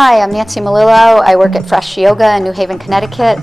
Hi, I'm Nancy Melillo. I work at Fresh Yoga in New Haven, Connecticut.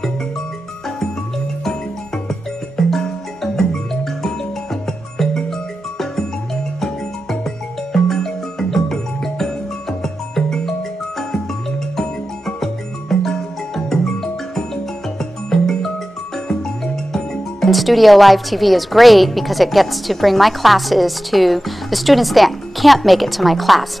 And Studio Live TV is great because it gets to bring my classes to the students that can't make it to my class.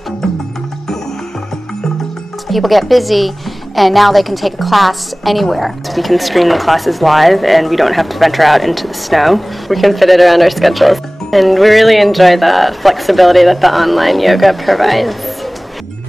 People get busy and now they can take a class anywhere. We can stream the classes live and we don't have to venture out into the snow. We can fit it around our schedules. And we really enjoy the flexibility that the online yoga provides.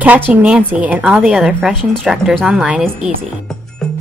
Catching Nancy and all the other fresh instructors online is easy.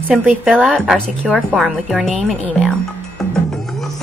Simply fill out our secure form with your name and email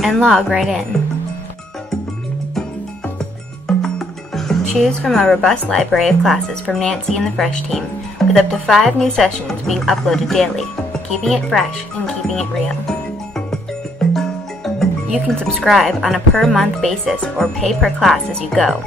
and log right in. Choose from a robust library of classes from Nancy and the Fresh team, with up to five new sessions being uploaded daily, keeping it fresh and keeping it real. You can subscribe on a per month basis or pay per class as you go.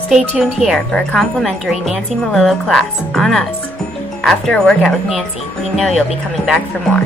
Stay tuned here for a complimentary Nancy Melillo class on us. After a workout with Nancy, we know you'll be coming back for more.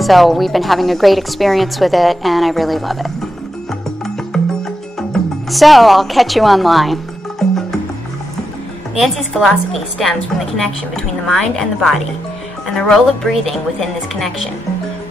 So we've been having a great experience with it and I really love it. So I'll catch you online. Nancy's philosophy stems from the connection between the mind and the body, and the role of breathing within this connection.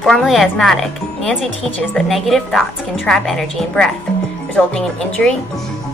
Formerly asthmatic, Nancy teaches that negative thoughts can trap energy in breath, resulting in injury,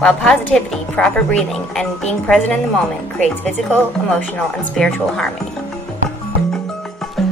while positivity, proper breathing, and being present in the moment creates physical, emotional, and spiritual harmony.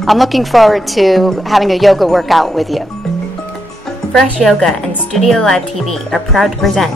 I'm looking forward to having a yoga workout with you. Fresh Yoga and Studio Live TV are proud to present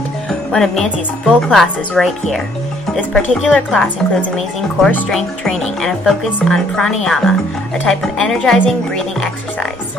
one of Nancy's full classes right here. This particular class includes amazing core strength training and a focus on pranayama, a type of energizing breathing exercise.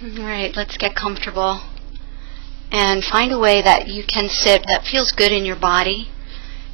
All right, let's get comfortable and find a way that you can sit that feels good in your body.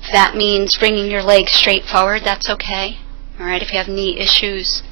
If that means bringing your legs straight forward, that's okay. All right, if you have knee issues.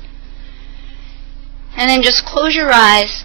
And then just close your eyes.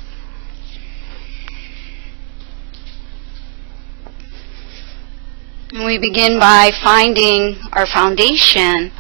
And we begin by finding our foundation.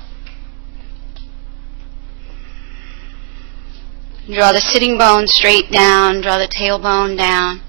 Draw the sitting bone straight down, draw the tailbone down.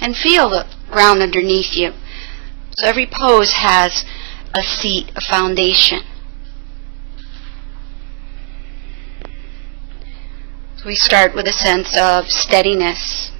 And feel the ground underneath you. So every pose has a seat, a foundation. We start with a sense of steadiness.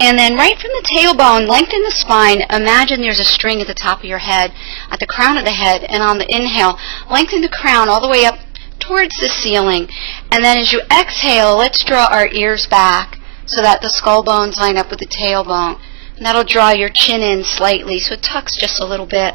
And then right from the tailbone, lengthen the spine. Imagine there's a string at the top of your head, at the crown of the head, and on the inhale, lengthen the crown all the way up towards the ceiling. And then as you exhale, let's draw our ears back so that the skull bones line up with the tailbone. And that'll draw your chin in slightly so it tucks just a little bit.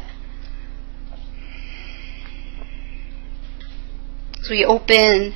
So we open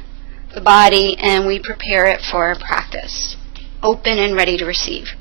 the body and we prepare it for practice. Open and ready to receive.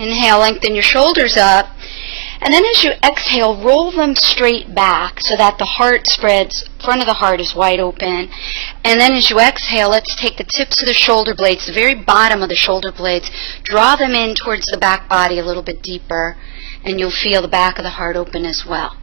Inhale, lengthen your shoulders up. And then as you exhale, roll them straight back so that the heart spreads, front of the heart is wide open. And then as you exhale, let's take the tips of the shoulder blades, the very bottom of the shoulder blades, draw them in towards the back body a little bit deeper, and you'll feel the back of the heart open as well.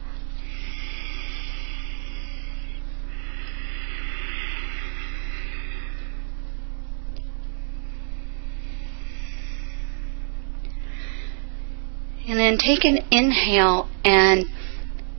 And then take an inhale and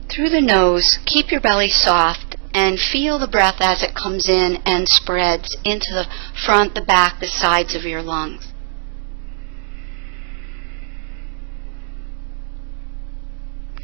through the nose, keep your belly soft and feel the breath as it comes in and spreads into the front, the back, the sides of your lungs.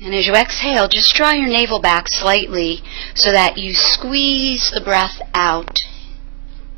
And as you exhale, just draw your navel back slightly so that you squeeze the breath out.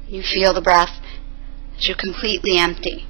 You feel the breath as you're completely empty.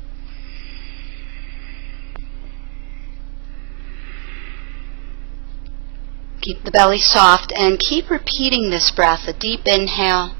Keep the belly soft and keep repeating this breath, a deep inhale,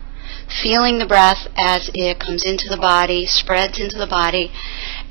feeling the breath as it comes into the body, spreads into the body,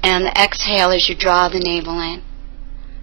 and the exhale as you draw the navel in.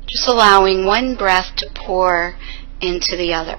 Just allowing one breath to pour into the other.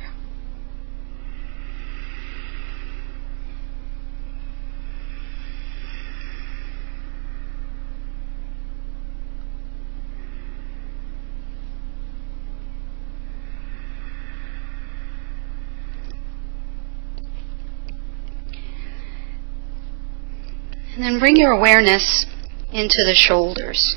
And bring your awareness into the shoulders.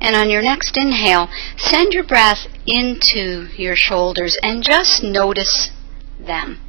And on your next inhale, send your breath into your shoulders and just notice them.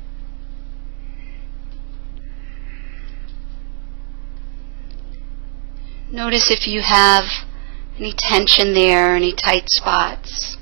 Notice if you have any tension there, any tight spots.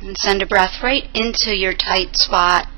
And send a breath right into your tight spot.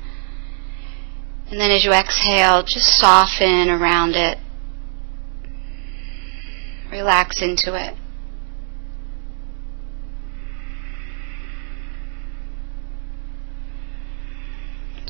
And then as you exhale, just soften around it. Relax into it.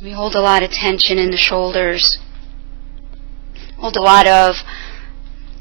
We hold a lot of tension in the shoulders, hold a lot of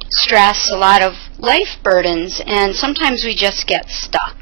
stress, a lot of life burdens, and sometimes we just get stuck.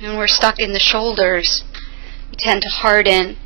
When we're stuck in the shoulders, we tend to harden.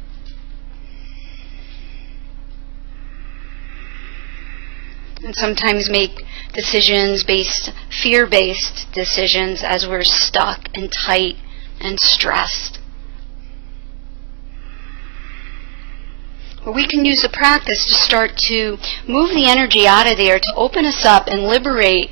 And sometimes make decisions based, fear based decisions as we're stuck and tight and stressed. Or we can use the practice to start to move the energy out of there, to open us up and liberate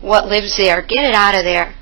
what lives there. Get it out of there.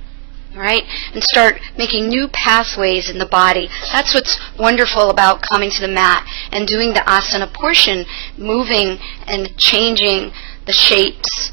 Right? And start making new pathways in the body. That's what's wonderful about coming to the mat and doing the asana portion, moving and changing the shapes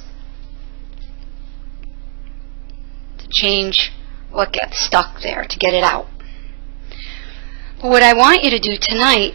to change what gets stuck there, to get it out. But what I want you to do tonight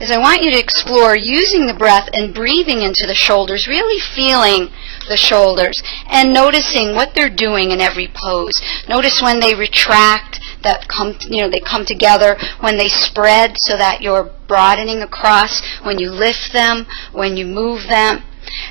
is I want you to explore using the breath and breathing into the shoulders, really feeling the shoulders and noticing what they're doing in every pose. Notice when they retract, that come, you know, they come together, when they spread so that you're broadening across, when you lift them, when you move them,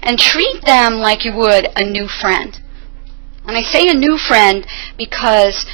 and treat them like you would a new friend. And I say a new friend because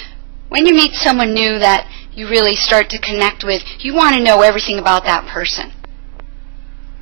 when you meet someone new that you really start to connect with, you want to know everything about that person.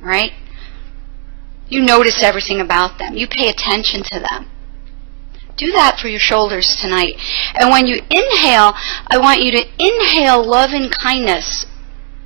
Right? You notice everything about them. You pay attention to them. Do that for your shoulders tonight. And when you inhale, I want you to inhale love and kindness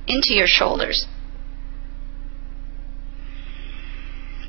into your shoulders.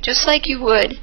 Just like you would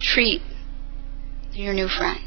treat your new friend.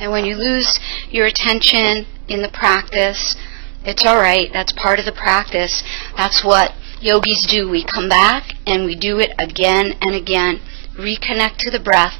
And when you lose your attention in the practice, it's all right. That's part of the practice. That's what yogis do. We come back and we do it again and again. Reconnect to the breath.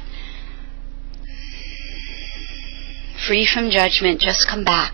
Free from judgment. Just come back.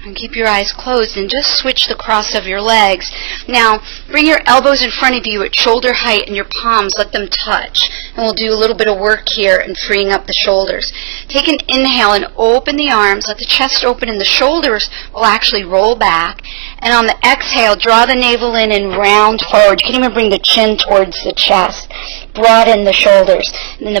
And keep your eyes closed and just switch the cross of your legs. Now, bring your elbows in front of you at shoulder height and your palms, let them touch. And we'll do a little bit of work here in freeing up the shoulders. Take an inhale and open the arms, let the chest open and the shoulders will actually roll back. And on the exhale, draw the navel in and round forward. You can even bring the chin towards the chest. Broaden the shoulders and the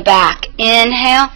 back. Inhale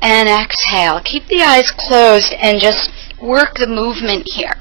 and exhale. Keep the eyes closed and just work the movement here.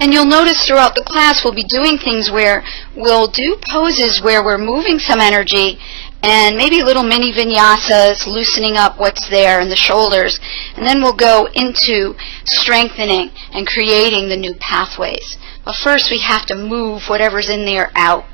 And you'll notice throughout the class we'll be doing things where we'll do poses where we're moving some energy and maybe little mini vinyasas, loosening up what's there in the shoulders. And then we'll go into strengthening and creating the new pathways. But first we have to move whatever's in there out.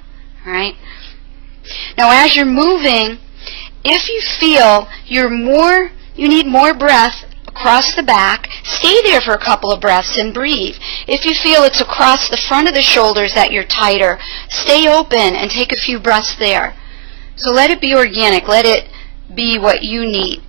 Right? Now as you're moving, if you feel you're more, you need more breath across the back. Stay there for a couple of breaths and breathe. If you feel it's across the front of the shoulders that you're tighter, stay open and take a few breaths there. So let it be organic. Let it be what you need.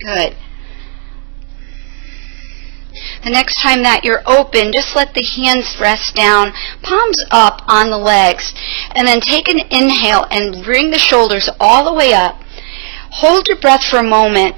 Good. The next time that you're open, just let the hands rest down, palms up on the legs, and then take an inhale and bring the shoulders all the way up. Hold your breath for a moment,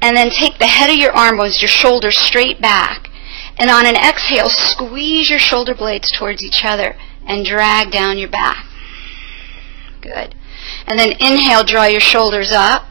and then take the head of your arm bones, your shoulders straight back. And on an exhale, squeeze your shoulder blades towards each other and drag down your back. Good. And then inhale, draw your shoulders up.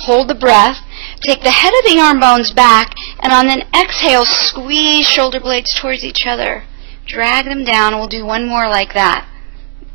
Hold the breath. Take the head of the arm bones back, and on an exhale, squeeze shoulder blades towards each other. Drag them down, we'll do one more like that.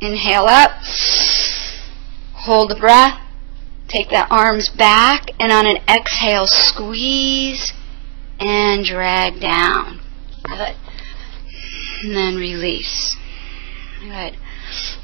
Inhale up. Hold the breath. Take the arms back, and on an exhale, squeeze and drag down. Good. And then release. Good.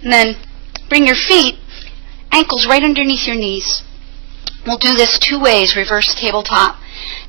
And then bring your feet, ankles right underneath your knees. We'll do this two ways, reverse tabletop.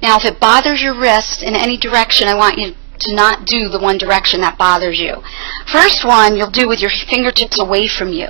Now, if it bothers your wrist in any direction, I want you to not do the one direction that bothers you. First one, you'll do with your fingertips away from you.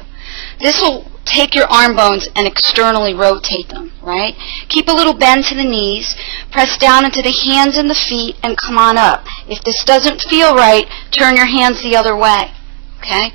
This will take your arm bones and externally rotate them, right? Keep a little bend to the knees, press down into the hands and the feet, and come on up. If this doesn't feel right, turn your hands the other way. Okay?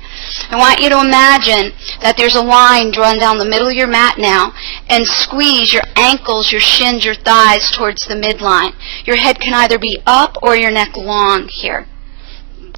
I want you to imagine that there's a line drawn down the middle of your mat now and squeeze your ankles, your shins, your thighs towards the midline. Your head can either be up or your neck long here.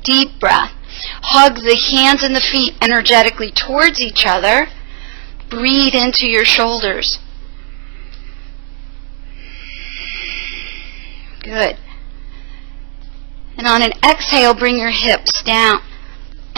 Deep breath. Hug the hands and the feet energetically towards each other. Breathe into your shoulders. Good. And on an exhale, bring your hips down.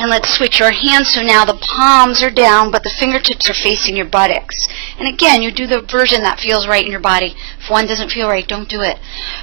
And let's switch our hands so now the palms are down, but the fingertips are facing your buttocks. And again, you do the version that feels right in your body. If one doesn't feel right, don't do it.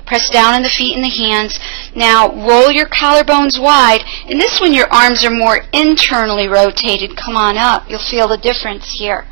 Press down in the feet and the hands. Now roll your collarbones wide. And this one, your arms are more internally rotated. Come on up. You'll feel the difference here.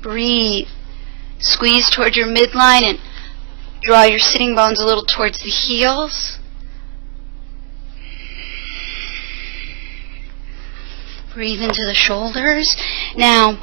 Breathe. Squeeze towards your midline and draw your sitting bones a little towards the heels. Breathe into the shoulders. Now,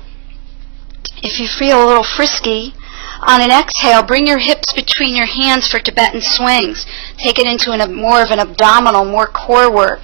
if you feel a little frisky, on an exhale, bring your hips between your hands for Tibetan swings. Take it into an, more of an abdominal, more core work.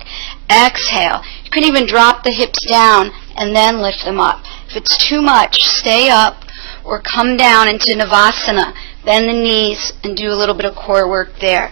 Exhale. You can even drop the hips down and then lift them up. If it's too much, stay up or come down into Navasana. Bend the knees and do a little bit of core work there.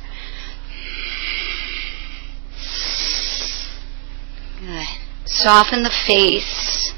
Soften the face.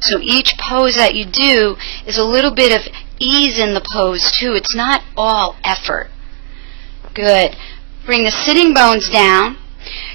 So each pose that you do is a little bit of ease in the pose too. It's not all effort. Good. Bring the sitting bones down.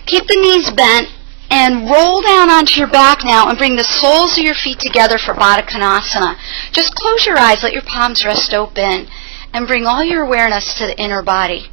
Keep the knees bent and roll down onto your back now and bring the soles of your feet together for Baddha Konasana. Just close your eyes, let your palms rest open, and bring all your awareness to the inner body.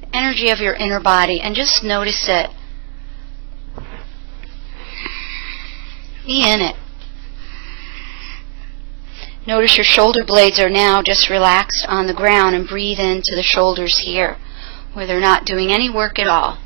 The energy of your inner body, and just notice it. Be in it. Notice your shoulder blades are now just relaxed on the ground and breathe into the shoulders here where they're not doing any work at all.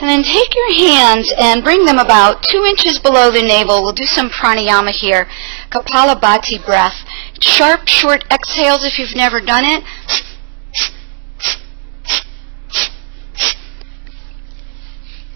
And then take your hands and bring them about two inches below the navel. We'll do some pranayama here. Kapalabhati breath. Sharp, short exhales if you've never done it.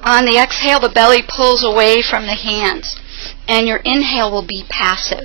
On the exhale, the belly pulls away from the hands, and your inhale will be passive.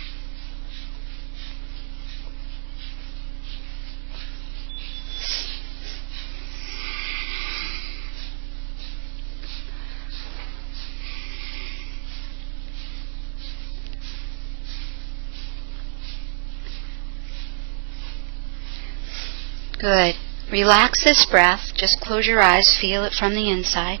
Good. Relax this breath. Just close your eyes. Feel it from the inside.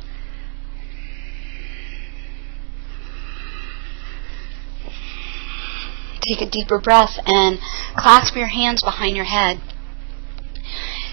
Take a deeper breath and clasp your hands behind your head.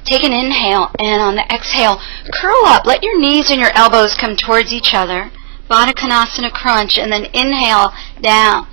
Take an inhale and on the exhale, curl up. Let your knees and your elbows come towards each other. Baddha Konasana crunch and then inhale down.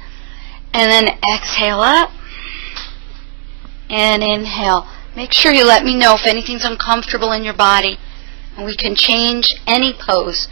And then exhale up. And inhale Make sure you let me know if anything's uncomfortable in your body. And we can change any pose.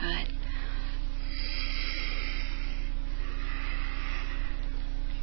Good.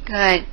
Good.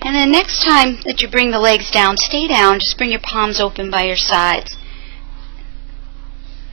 And then next time that you bring the legs down, stay down. Just bring your palms open by your sides.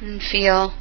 And feel.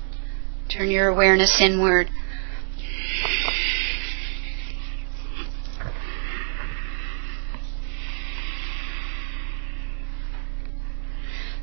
Turn your awareness inward.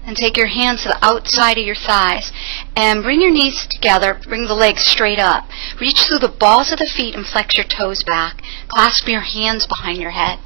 and take your hands to the outside of your thighs and bring your knees together, bring the legs straight up. Reach through the balls of the feet and flex your toes back. Clasp your hands behind your head.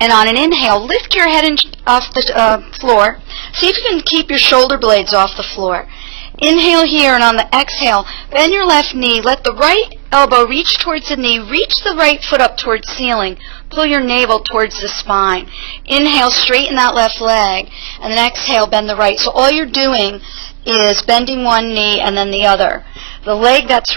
And on an inhale, lift your head off the uh, floor. See if you can keep your shoulder blades off the floor. Inhale here, and on the exhale, bend your left knee. Let the right elbow reach towards the knee. Reach the right foot up towards ceiling. Pull your navel towards the spine. Inhale, straighten that left leg. And then exhale, bend the right. So all you're doing is bending one knee and then the other. The leg that's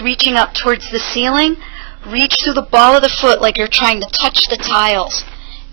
reaching up towards the ceiling, reach through the ball of the foot like you're trying to touch the tiles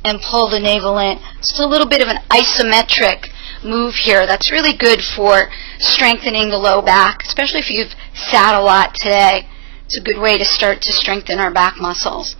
and pull the navel in. Just a little bit of an isometric move here. That's really good for strengthening the low back, especially if you've sat a lot today. It's a good way to start to strengthen our back muscles.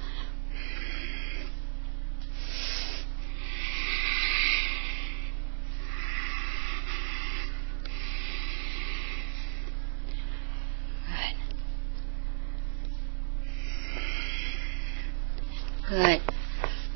Good.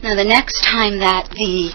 Now the next time that the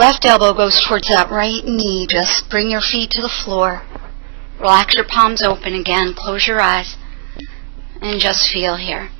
left elbow goes towards that right knee, just bring your feet to the floor. Relax your palms open again. Close your eyes. And just feel here.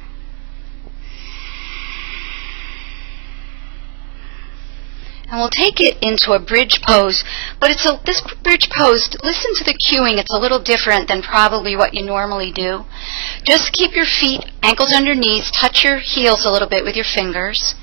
And we'll take it into a bridge pose, but it's a, this bridge pose, listen to the cueing, it's a little different than probably what you normally do. Just keep your feet, ankles under knees, touch your heels a little bit with your fingers,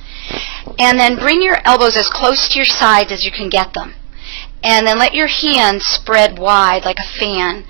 and then bring your elbows as close to your sides as you can get them. And then let your hands spread wide like a fan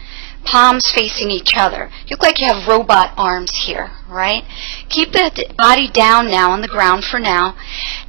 palms facing each other. You look like you have robot arms here, right? Keep the body down now on the ground for now.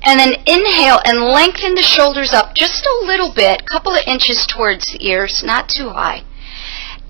And then inhale and lengthen the shoulders up just a little bit, a couple of inches towards the ears, not too high.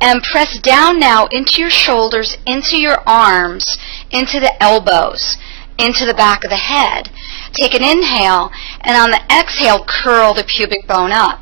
And press down now into your shoulders, into your arms, into the elbows, into the back of the head. Take an inhale, and on the exhale, curl the pubic bone up.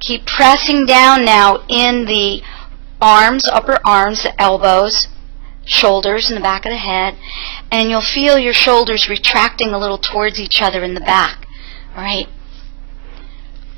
Keep pressing down now in the arms, upper arms, the elbows, shoulders in the back of the head, and you'll feel your shoulders retracting a little towards each other in the back. All right?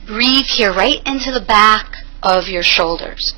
Breathe here right into the back of your shoulders.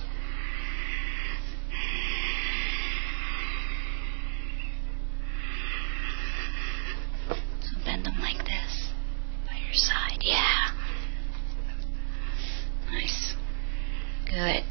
Good.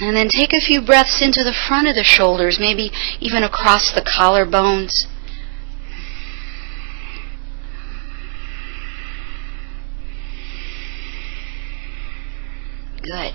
And then take a few breaths into the front of the shoulders, maybe even across the collarbones. Good.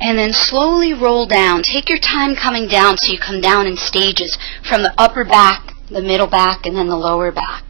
And then slowly roll down. Take your time coming down so you come down in stages from the upper back, the middle back, and then the lower back.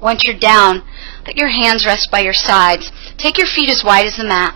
Once you're down, let your hands rest by your sides. Take your feet as wide as the mat.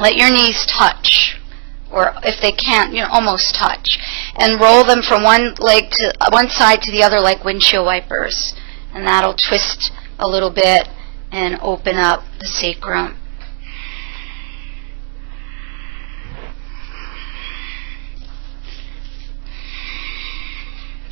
Let your knees touch, or if they can't, you know, almost touch, and roll them from one leg to uh, one side to the other like windshield wipers, and that'll twist a little bit and open up the sacrum.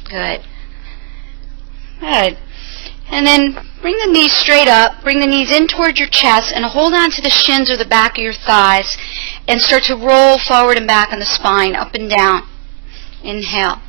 Good. Good. And then bring the knees straight up, bring the knees in towards your chest, and hold on to the shins or the back of your thighs, and start to roll forward and back on the spine, up and down. Inhale.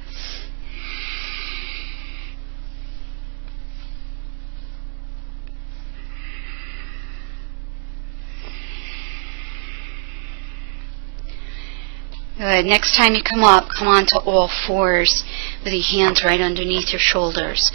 Good. Next time you come up, come on to all fours with your hands right underneath your shoulders.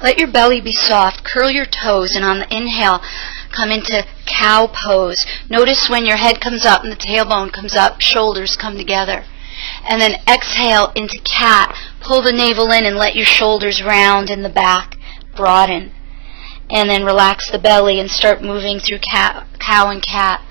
Let your belly be soft. Curl your toes, and on the inhale, come into cow pose. Notice when your head comes up and the tailbone comes up, shoulders come together. And then exhale into cat. Pull the navel in and let your shoulders round in the back, broaden. And then relax the belly and start moving through cat, cow and cat.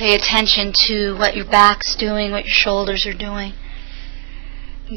Pay attention to what your back's doing, what your shoulders are doing.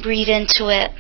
Breathe into it.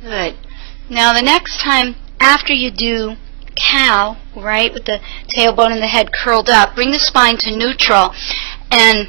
Good. Now the next time after you do cow, right, with the tailbone and the head curled up, bring the spine to neutral and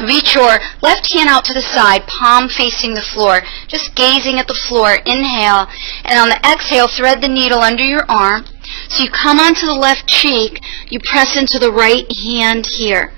reach your left hand out to the side, palm facing the floor, just gazing at the floor. Inhale, and on the exhale, thread the needle under your arm. So you come onto the left cheek, you press into the right hand here.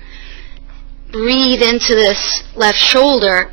Breathe into this left shoulder,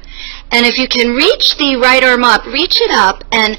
and if you can reach the right arm up, reach it up and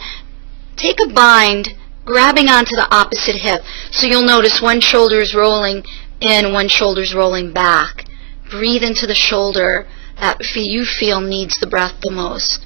take a bind, grabbing onto the opposite hip. So you'll notice one shoulder is rolling in, one shoulders rolling back. Breathe into the shoulder that you feel needs the breath the most.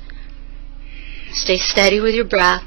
Stay steady with your breath.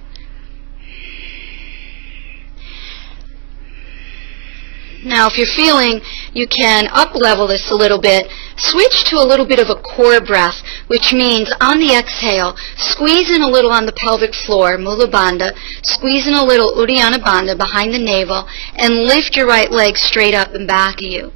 Now, if you're feeling you can up level this a little bit, switch to a little bit of a core breath, which means on the exhale, squeeze in a little on the pelvic floor, Mula Bandha, squeeze in a little Uddiyana Bandha behind the navel, and lift your right leg straight up and back of you.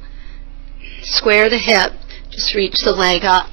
Square the hip, just reach the leg up.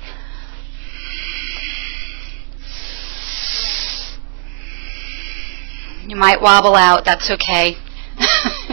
You might wobble out, that's okay.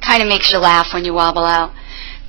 It kind of makes you laugh when you wobble out.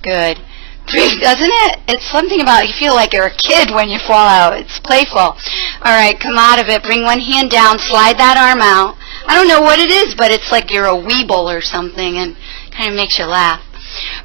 Good. Doesn't it? It's something about you feel like you're a kid when you fall out. It's playful. All right, come out of it. Bring one hand down. Slide that arm out. I don't know what it is, but it's like you're a weeble or something, and kind of makes you laugh.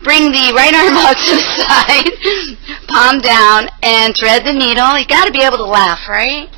Bring the right arm out to the side, palm down, and thread the needle. You got to be able to laugh, right?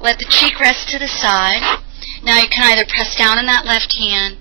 Let the cheek rest to the side. Now you can either press down on that left hand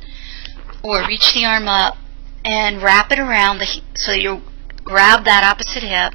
or reach the arm up and wrap it around the so you grab that opposite hip.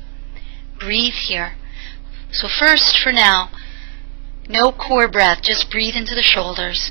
Breathe here. So first, for now, no core breath, just breathe into the shoulders.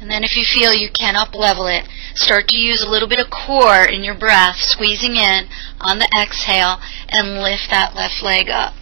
And then if you feel you can up level it, start to use a little bit of core in your breath, squeezing in on the exhale and lift that left leg up.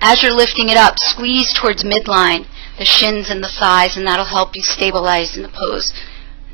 As you're lifting it up, squeeze towards midline the shins and the thighs, and that'll help you stabilize in the pose.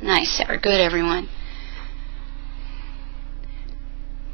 Nice, Sarah. Good, everyone.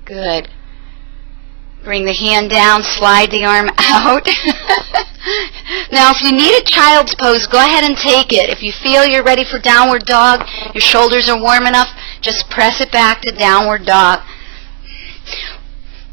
Good. Bring the hand down, slide the arm out. now, if you need a child's pose, go ahead and take it. If you feel you're ready for downward dog, your shoulders are warm enough, just press it back to downward dog.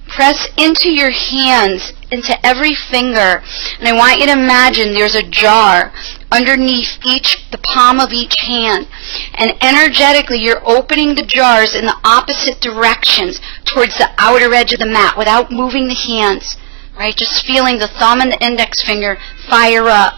Press into your hands into every finger. And I want you to imagine there's a jar underneath each, the palm of each hand. And energetically, you're opening the jars in the opposite directions towards the outer edge of the mat without moving the hands. Right? Just feeling the thumb and the index finger fire up.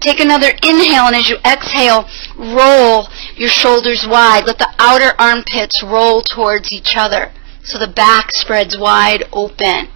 Take another inhale, and as you exhale, roll your shoulders wide. Let the outer armpits roll towards each other so the back spreads wide open.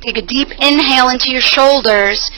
Take a deep inhale into your shoulders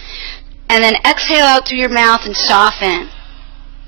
and then exhale out through your mouth and soften.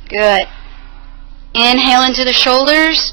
Good. Inhale into the shoulders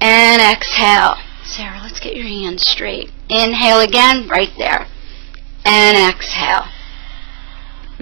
and exhale. Sarah, let's get your hands straight. Inhale again, right there. And exhale.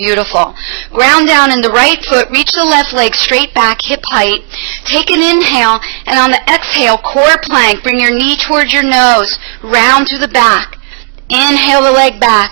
Beautiful. Ground down in the right foot, reach the left leg straight back, hip height. Take an inhale, and on the exhale, core plank, bring your knee towards your nose, round through the back. Inhale the leg back.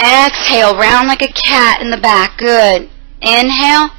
Exhale, round like a cat in the back. Good. Inhale.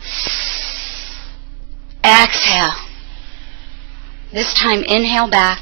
Exhale. This time, inhale back.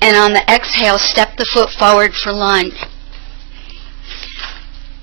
And on the exhale, step the foot forward for lunge.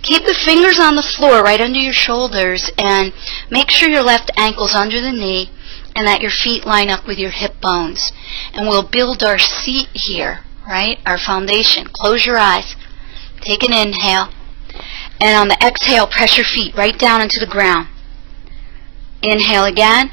Keep the fingers on the floor right under your shoulders and make sure your left ankle's under the knee and that your feet line up with your hip bones. And we'll build our seat here, right? Our foundation. Close your eyes. Take an inhale. And on the exhale, press your feet right down into the ground. Inhale again.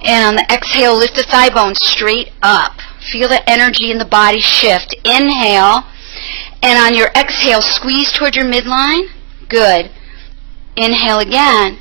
And on the exhale, lift the thigh bones straight up. Feel the energy in the body shift. Inhale. And on your exhale, squeeze toward your midline. Good. Inhale again.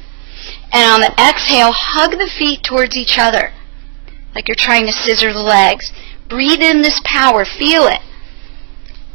And on the exhale, hug the feet towards each other, like you're trying to scissor the legs. Breathe in this power, feel it.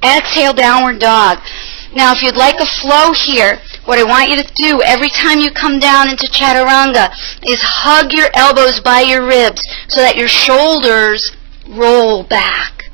Exhale, downward dog. Now, if you'd like a flow here, what I want you to do every time you come down into chaturanga is hug your elbows by your ribs so that your shoulders roll back.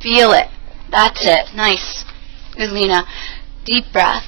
Feel it. That's it. Nice. Good, Lena. Deep breath.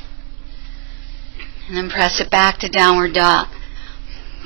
And then press it back to downward dog.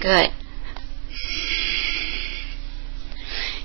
Good.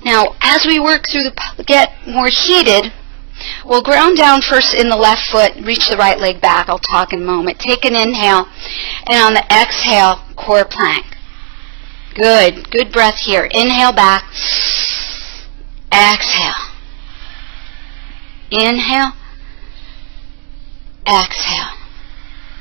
Now, as we work through the, get more heated, we'll ground down first in the left foot, reach the right leg back. I'll talk in a moment. Take an inhale, and on the exhale, core plank. Good. Good breath here. Inhale back. Exhale. Inhale. Exhale.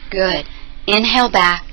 Good. Inhale back.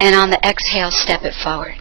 And on the exhale, step it forward.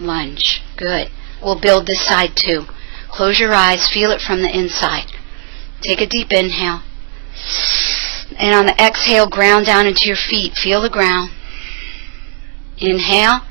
Lunge. Good. We'll build this side too. Close your eyes. Feel it from the inside. Take a deep inhale. And on the exhale, ground down into your feet. Feel the ground. Inhale.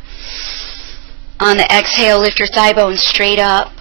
On the exhale, lift your thigh bones straight up.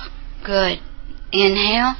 Good. Inhale.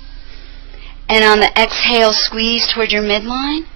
And on the exhale, squeeze toward your midline.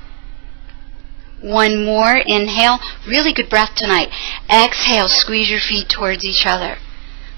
One more. Inhale. Really good breath tonight. Exhale. Squeeze your feet towards each other.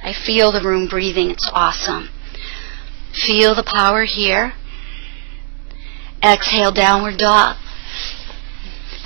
I feel the room breathing. It's awesome. Feel the power here. Exhale, downward dog.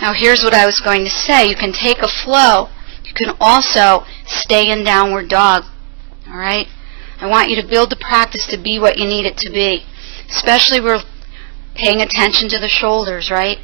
Now here's what I was going to say. You can take a flow. You can also stay in downward dog. All right? I want you to build the practice to be what you need it to be. Especially we're paying attention to the shoulders, right?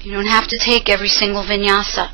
You don't have to take every single vinyasa.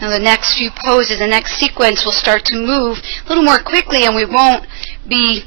Now the next few poses, the next sequence will start to move a little more quickly and we won't be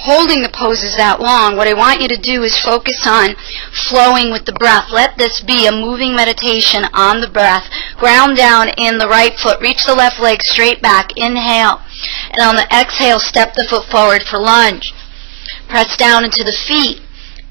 holding the poses that long. What I want you to do is focus on flowing with the breath. Let this be a moving meditation on the breath. Ground down in the right foot. Reach the left leg straight back. Inhale. And on the exhale, step the foot forward for lunge. Press down into the feet.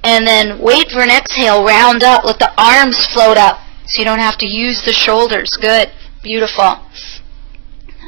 And then wait for an exhale. Round up. Let the arms float up so you don't have to use the shoulders. Good. Beautiful.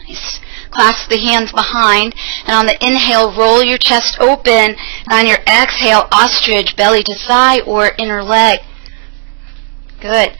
Nice. Clasp the hands behind, and on the inhale, roll your chest open, and on your exhale, ostrich, belly to thigh or inner leg. Good.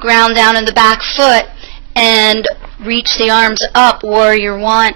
Ground down in the back foot, and reach the arms up, warrior one.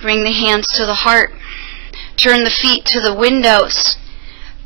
Bring the hands to the heart. Turn the feet to the windows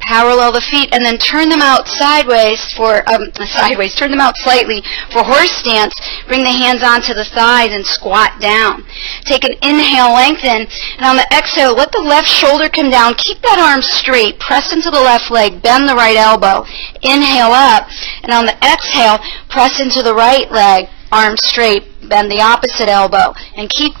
parallel the feet and then turn them out sideways for um, sideways turn them out slightly for horse stance bring the hands onto the thighs and squat down. Take an inhale lengthen and on the exhale let the left shoulder come down. Keep that arm straight press into the left leg bend the right elbow. Inhale up and on the exhale press into the right leg arm straight bend the opposite elbow and keep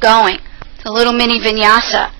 going. It's a little mini vinyasa.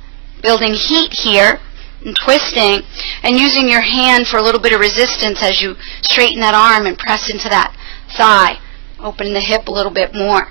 Building heat here and twisting and using your hand for a little bit of resistance as you straighten that arm and press into that thigh. Open the hip a little bit more.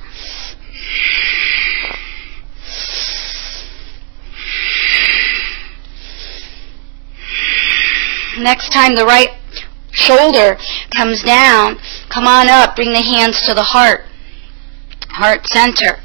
Next time the right shoulder comes down, come on up, bring the hands to the heart, heart center.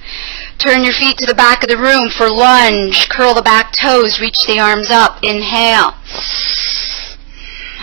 Turn your feet to the back of the room for lunge. Curl the back toes. Reach the arms up. Inhale.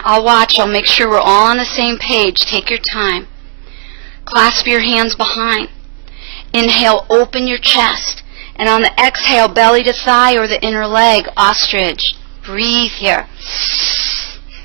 I'll watch. I'll make sure we're all on the same page. Take your time. Clasp your hands behind. Inhale, open your chest. And on the exhale, belly to thigh or the inner leg, ostrich. Breathe here.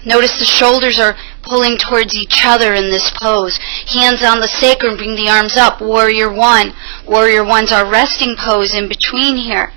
Notice the shoulders are pulling towards each other in this pose. Hands on the sacrum, bring the arms up. Warrior one. Warrior one's our resting pose in between here.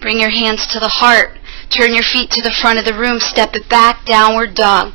Bring your hands to the heart. Turn your feet to the front of the room. Step it back. Downward dog.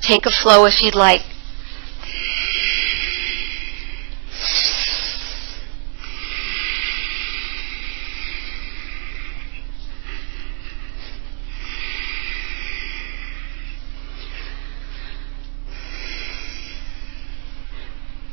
Take a flow if you'd like.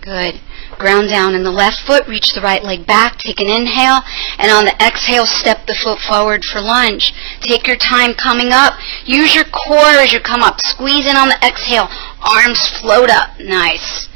Good. Ground down in the left foot, reach the right leg back, take an inhale, and on the exhale, step the foot forward for lunge. Take your time coming up. Use your core as you come up. Squeeze in on the exhale. Arms float up. Nice.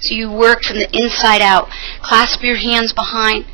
So you work from the inside out. Clasp your hands behind.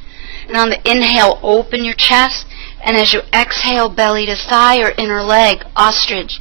And on the inhale, open your chest. And as you exhale, belly to thigh or inner leg, ostrich.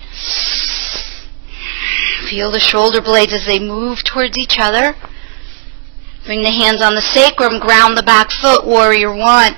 Feel the shoulder blades as they move towards each other. Bring the hands on the sacrum, ground the back foot, warrior one.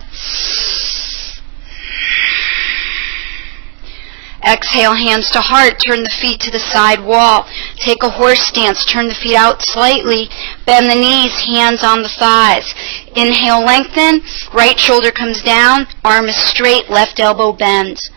Exhale, hands to heart, turn the feet to the side wall. Take a horse stance, turn the feet out slightly, bend the knees, hands on the thighs. Inhale, lengthen, right shoulder comes down, arm is straight, left elbow bends.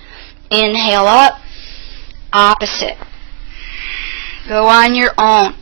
Inhale up, opposite. Go on your own.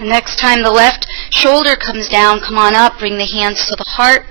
Next time the left shoulder comes down, come on up, bring the hands to the heart.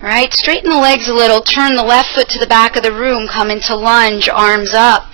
All right, straighten the legs a little, turn the left foot to the back of the room, come into lunge, arms up.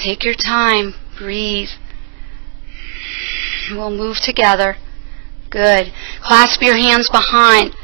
Take your time, breathe. We'll move together. Good. Clasp your hands behind.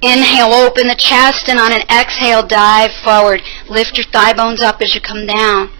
Inhale, open the chest, and on an exhale, dive forward. Lift your thigh bones up as you come down.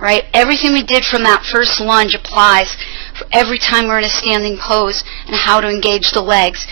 Right? Everything we did from that first lunge applies for every time we're in a standing pose and how to engage the legs.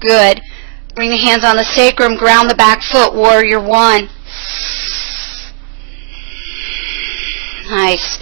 Good. Bring the hands on the sacrum, ground the back foot, warrior one. Nice.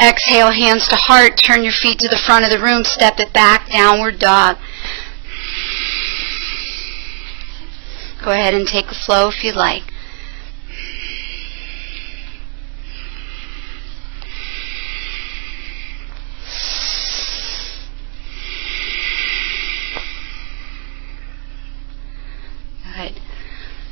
Exhale, hands to heart. Turn your feet to the front of the room. Step it back, downward dog. Go ahead and take a flow if you'd like.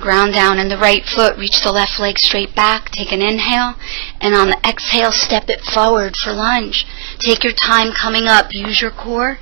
Ground down in the right foot, reach the left leg straight back, take an inhale, and on the exhale, step it forward for lunge. Take your time coming up, use your core.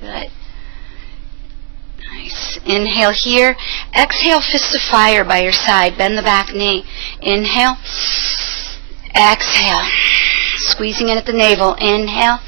Good. Nice. Inhale here. Exhale, fist of fire by your side. Bend the back knee. Inhale. Exhale. Squeezing in at the navel. Inhale.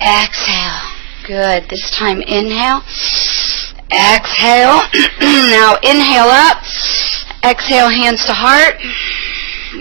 Exhale. Good. This time, inhale. Exhale. now inhale up. Exhale, hands to heart.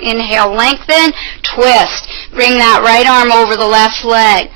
Inhale, lengthen. Twist. Bring that right arm over the left leg.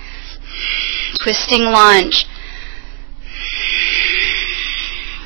Twisting lunge.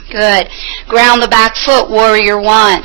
Good. Ground the back foot, warrior one.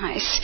Nice.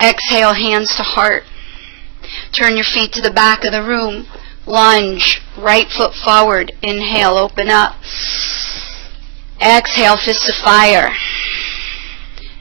Exhale, hands to heart. Turn your feet to the back of the room. Lunge, right foot forward. Inhale, open up. Exhale, fist of fire.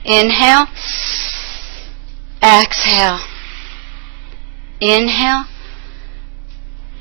Inhale. Exhale. Inhale.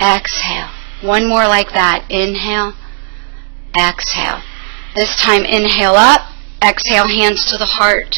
Exhale. One more like that. Inhale. Exhale. This time inhale up. Exhale, hands to the heart.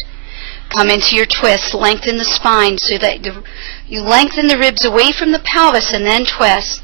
Come into your twist. Lengthen the spine so that the, you lengthen the ribs away from the pelvis and then twist.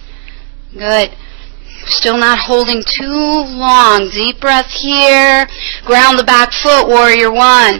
Good. Still not holding too long. Deep breath here. Ground the back foot, warrior one.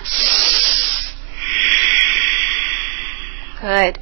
Good.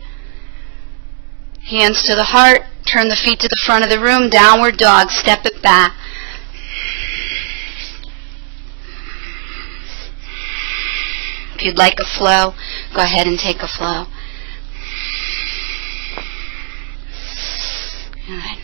Hands to the heart. Turn the feet to the front of the room. Downward dog. Step it back. If you'd like a flow, go ahead and take a flow. Good.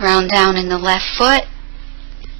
Ground down in the left foot.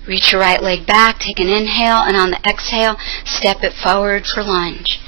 Reach your right leg back. Take an inhale, and on the exhale, step it forward for lunge.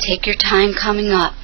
Take your time coming up.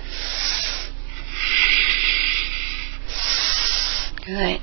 Good.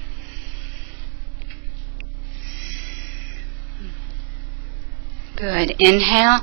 Good. Inhale.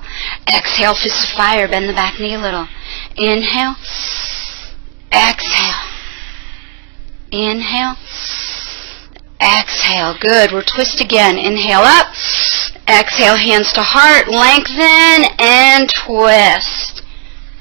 Exhale, fist of fire. Bend the back knee a little. Inhale. Exhale. Inhale. Exhale, good. We'll twist again. Inhale up. Exhale, hands to heart. Lengthen and twist.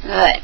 Good.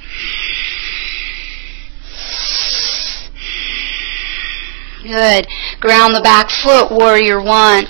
Good. Ground the back foot, warrior one.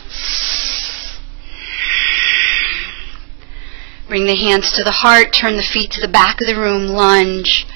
Bring the hands to the heart. Turn the feet to the back of the room. Lunge.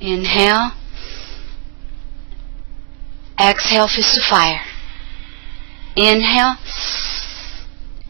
Inhale. Exhale, fist of fire. Inhale.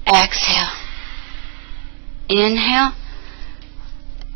Exhale. Inhale.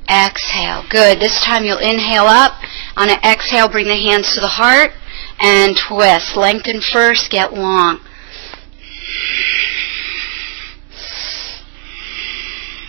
Exhale. Good. This time you'll inhale up. On an exhale, bring the hands to the heart and twist. Lengthen first, get long.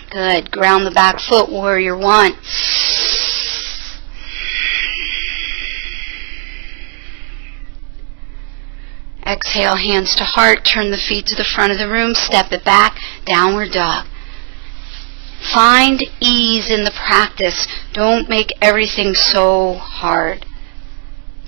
Good. Ground the back foot, warrior one. Exhale, hands to heart, turn the feet to the front of the room, step it back, downward dog. Find ease in the practice. Don't make everything so hard.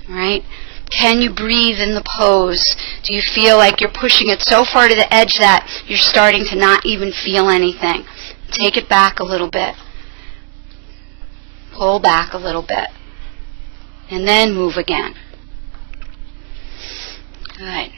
Right? Can you breathe in the pose? Do you feel like you're pushing it so far to the edge that you're starting to not even feel anything? Take it back a little bit. Pull back a little bit. And then move again. Good.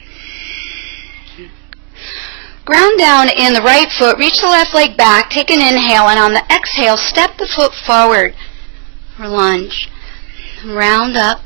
Ground down in the right foot, reach the left leg back, take an inhale, and on the exhale, step the foot forward for lunge. Round up.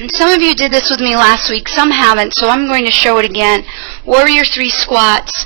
And some of you did this with me last week, some haven't, so I'm going to show it again. Warrior three squats.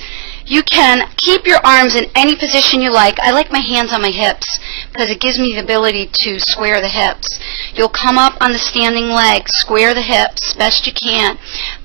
You can keep your arms in any position you like. I like my hands on my hips because it gives me the ability to square the hips. You'll come up on the standing leg, square the hips best you can.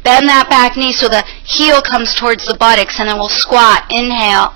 Bend that back knee so the heel comes towards the buttocks and then we'll squat. Inhale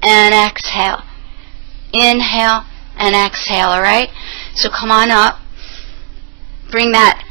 and exhale. Inhale and exhale, alright? So come on up. Bring that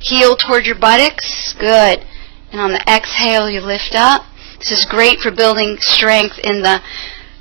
heel toward your buttocks. Good. And on the exhale, you lift up. This is great for building strength in the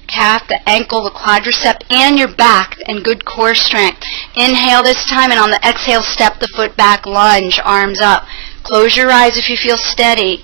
calf, the ankle, the quadricep, and your back, and good core strength. Inhale this time, and on the exhale, step the foot back, lunge, arms up. Close your eyes if you feel steady,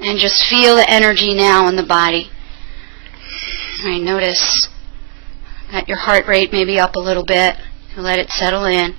and just feel the energy now in the body. Right, notice that your heart rate may be up a little bit. Let it settle in.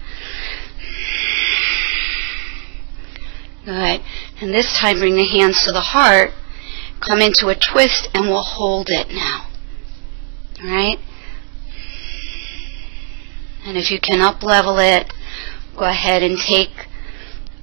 Good. And this time, bring the hands to the heart come into a twist and we'll hold it now. Alright? And if you can up level it, go ahead and take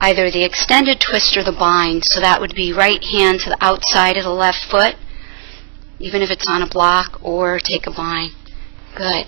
either the extended twist or the bind. So that would be right hand to the outside of the left foot, even if it's on a block, or take a bind. Good.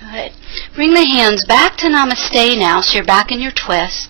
Good. Bring the hands back to Namaste now, so you're back in your twist.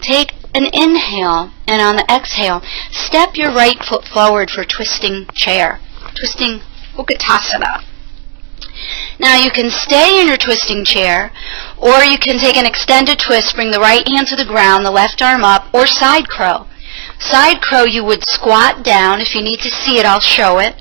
Take an inhale, and on the exhale, step your right foot forward for twisting chair, twisting Utkatasana. Now you can stay in your twisting chair, or you can take an extended twist, bring the right hand to the ground, the left arm up, or side crow. Side crow, you would squat down. If you need to see it, I'll show it.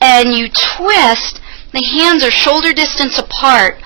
And you twist, the hands are shoulder distance apart.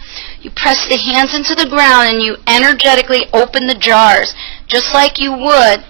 You press the hands into the ground and you energetically open the jars just like you would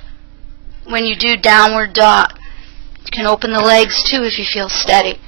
when you do downward dog. You can open the legs too if you feel steady.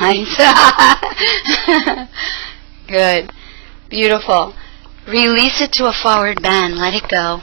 Nice. Good. Beautiful. Release it to a forward bend. Let it go.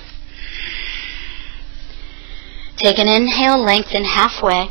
Take an inhale, lengthen halfway.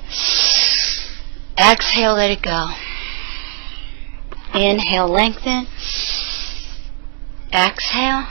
Exhale, let it go. Inhale, lengthen. Exhale.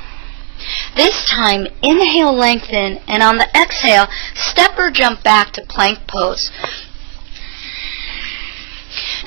This time, inhale, lengthen, and on the exhale, step or jump back to plank pose.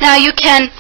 Now you can,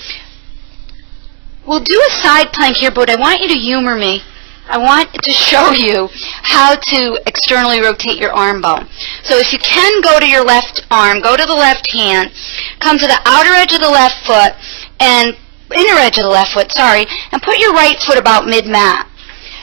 we'll do a side plank here, but I want you to humor me. I want to show you how to externally rotate your arm bone. So if you can go to your left arm, go to the left hand, come to the outer edge of the left foot, and inner edge of the left foot, sorry, and put your right foot about mid-mat.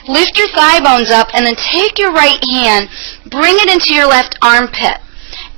Lift your thigh bones up and then take your right hand, bring it into your left armpit,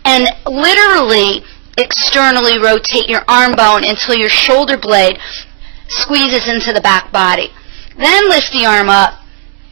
and literally externally rotate your arm bone until your shoulder blade squeezes into the back body. Then lift the arm up,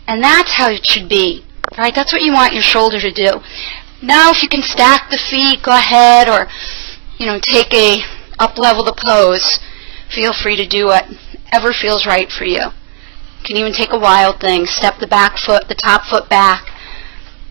and that's how it should be. Right? That's what you want your shoulder to do. Now if you can stack the feet, go ahead, or you know, take a up level the pose. Feel free to do whatever feels right for you. You can even take a wild thing. Step the back foot, the top foot back.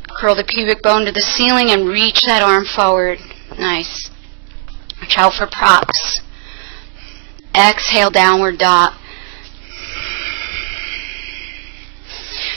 Curl the pubic bone to the ceiling and reach that arm forward. Nice. Watch out for props. Exhale, downward dog.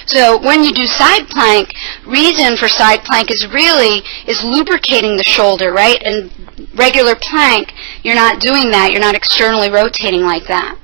So when you do side plank, reason for side plank is really is lubricating the shoulder, right? And regular plank, you're not doing that. You're not externally rotating like that.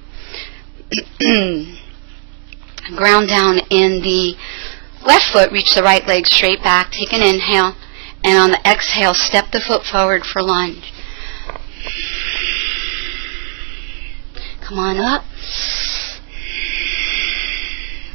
Ground down in the left foot, reach the right leg straight back, take an inhale, and on the exhale, step the foot forward for lunge. Come on up.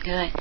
Good.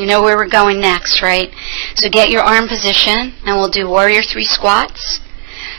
You know where we're going next, right? So get your arm position, and we'll do warrior three squats.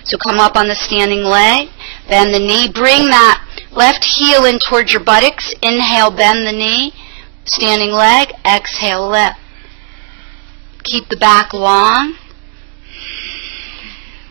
So come up on the standing leg, bend the knee, bring that left heel in towards your buttocks. Inhale, bend the knee, standing leg, exhale, lift. Keep the back long.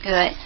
Good.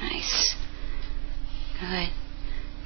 Nice. Good.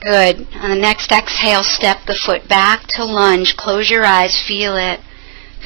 Good. On the next exhale, step the foot back to lunge. Close your eyes. Feel it.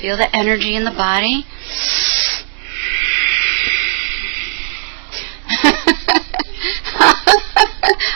Feel the energy in the body.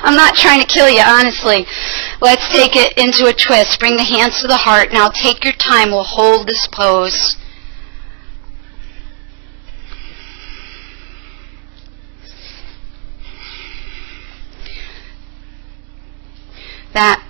I'm not trying to kill you, honestly. Let's take it into a twist. Bring the hands to the heart. Now take your time. We'll hold this pose. That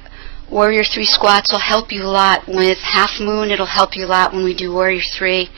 Warrior 3 squats will help you a lot with half moon. It'll help you a lot when we do Warrior 3.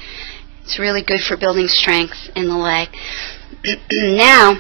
It's really good for building strength in the leg. now,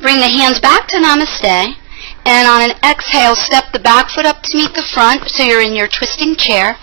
bring the hands back to Namaste. And on an exhale, step the back foot up to meet the front so you're in your twisting chair.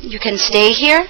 You can stay here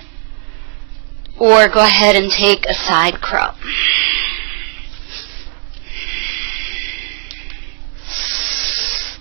or go ahead and take a side crow.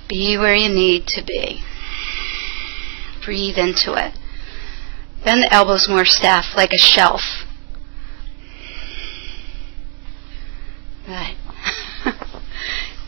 Be where you need to be. Breathe into it. Bend the elbows more staff like a shelf. Good.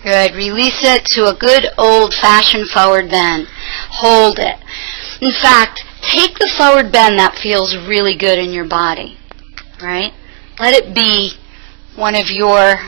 good. Release it to a good old fashioned forward bend. Hold it. In fact, take the forward bend that feels really good in your body. Right? Let it be one of your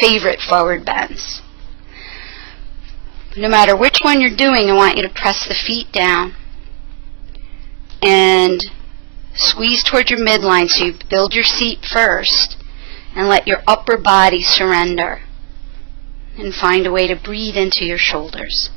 favorite forward bends. No matter which one you're doing, I want you to press the feet down and squeeze toward your midline so you build your seat first and let your upper body surrender and find a way to breathe into your shoulders.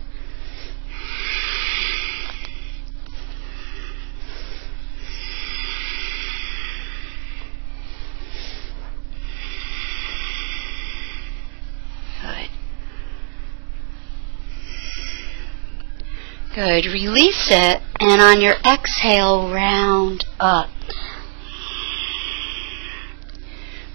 Good. Release it, and on your exhale, round up.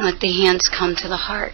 Let the hands come to the heart.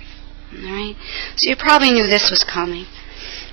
Alright? So you probably knew this was coming.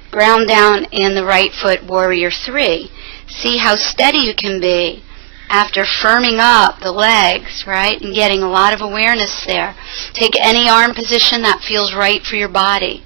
Ground down in the right foot, warrior three. See how steady you can be after firming up the legs, right? And getting a lot of awareness there. Take any arm position that feels right for your body.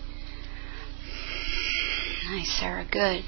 Nice, Sarah. Good.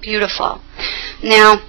Beautiful. Now,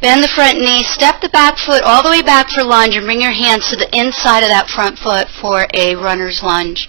bend the front knee, step the back foot all the way back for lunge, and bring your hands to the inside of that front foot for a runner's lunge.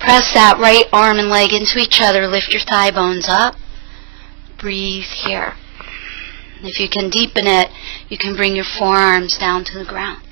Press that right arm and leg into each other. Lift your thigh bones up. Breathe here. If you can deepen it, you can bring your forearms down to the ground.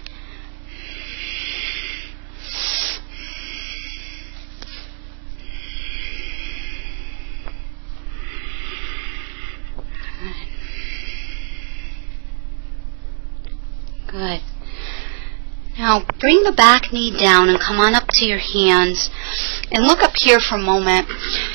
Good. Now bring the back knee down and come on up to your hands and look up here for a moment.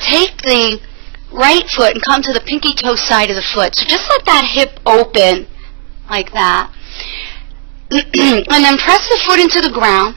Take the right foot and come to the pinky toe side of the foot. So just let that hip open like that. and then press the foot into the ground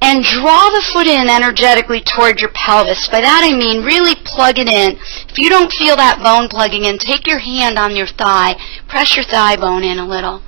and draw the foot in energetically toward your pelvis. By that I mean really plug it in. If you don't feel that bone plugging in, take your hand on your thigh, press your thigh bone in a little.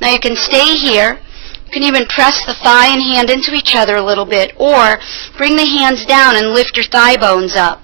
Now you can stay here. You can even press the thigh and hand into each other a little bit, or bring the hands down and lift your thigh bones up.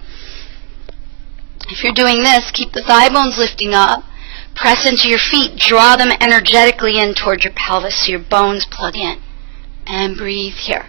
If you're doing this, keep the thigh bones lifting up. Press into your feet. Draw them energetically in toward your pelvis so your bones plug in. And breathe here.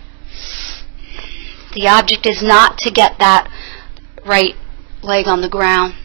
The object is not to get that right leg on the ground.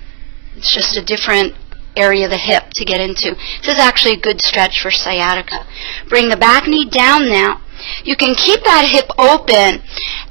It's just a different area of the hip to get into. This is actually a good stretch for sciatica. Bring the back knee down now. You can keep that hip open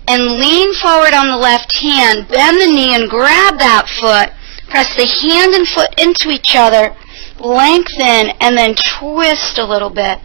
and lean forward on the left hand, bend the knee and grab that foot. Press the hand and foot into each other, lengthen, and then twist a little bit.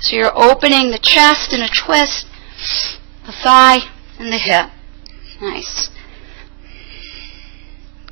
So you're opening the chest in a twist, the thigh, and the hip. Nice.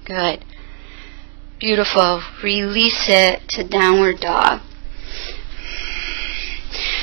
Good. Beautiful. Release it to downward dog.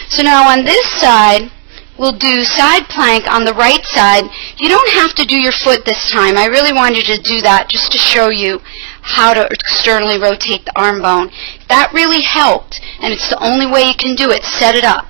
So now on this side, we'll do side plank on the right side. You don't have to do your foot this time. I really wanted to do that just to show you how to externally rotate the arm bone. That really helped, and it's the only way you can do it. Set it up,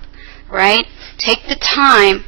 right? Take the time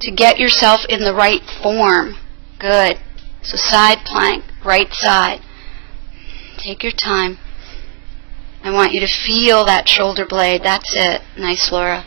to get yourself in the right form. Good. So side plank, right side. Take your time. I want you to feel that shoulder blade. That's it. Nice, Laura.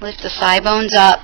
Lift the thigh bones up.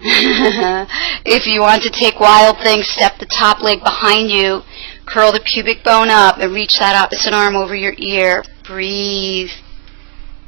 if you want to take wild things, step the top leg behind you. Curl the pubic bone up and reach that opposite arm over your ear. Breathe.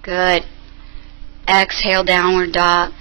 Good. Exhale, downward dog.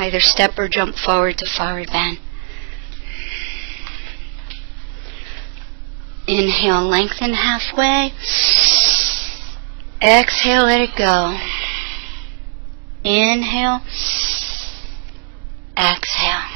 Either step or jump forward to forward bend. Inhale, lengthen halfway. Exhale, let it go. Inhale. Exhale.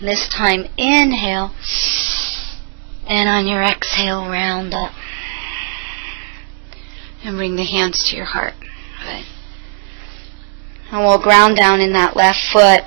This time, inhale. And on your exhale, round up. And bring the hands to your heart. And we'll ground down in that left foot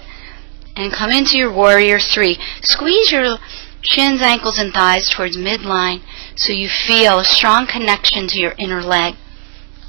and come into your warrior three. Squeeze your shins, ankles, and thighs towards midline so you feel a strong connection to your inner leg.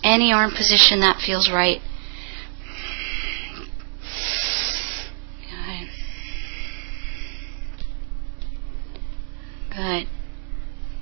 Any arm position that feels right. Good. Good.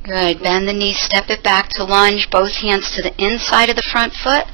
Good. Bend the knee, step it back to lunge, both hands to the inside of the front foot,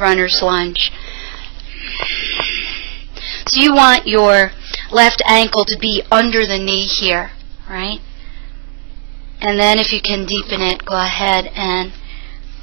runner's lunge. So you want your left ankle to be under the knee here, right? And then if you can deepen it, go ahead and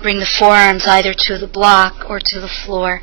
bring the forearms either to the block or to the floor.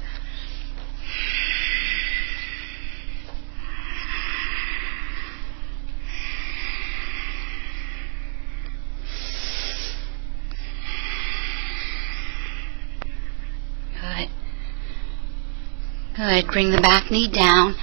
Good. Bring the back knee down.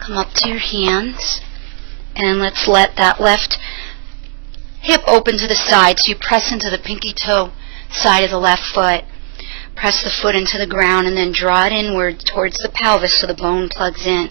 Come up to your hands. And let's let that left hip open to the side. So you press into the pinky toe side of the left foot. Press the foot into the ground and then draw it inward towards the pelvis so the bone plugs in.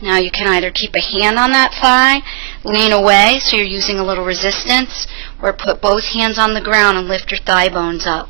Now you can either keep a hand on that thigh, lean away so you're using a little resistance, or put both hands on the ground and lift your thigh bones up.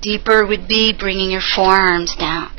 Deeper would be bringing your forearms down.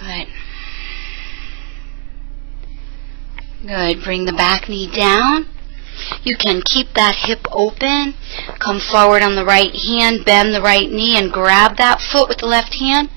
Good. Good. Bring the back knee down. You can keep that hip open. Come forward on the right hand, bend the right knee, and grab that foot with the left hand.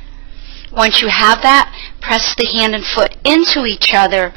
Once you have that, press the hand and foot into each other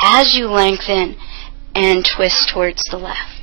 as you lengthen and twist towards the left.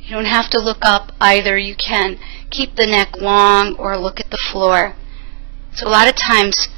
You don't have to look up either. You can keep the neck long or look at the floor. So a lot of times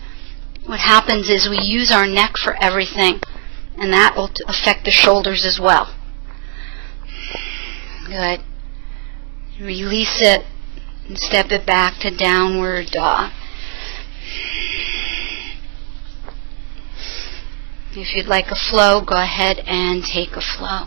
what happens is we use our neck for everything and that will affect the shoulders as well. Good. Release it and step it back to downward dog. If you'd like a flow, go ahead and take a flow.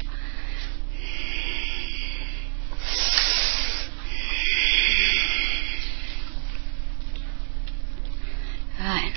Good.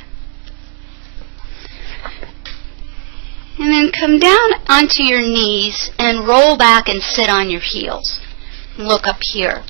And then come down onto your knees and roll back and sit on your heels. Look up here.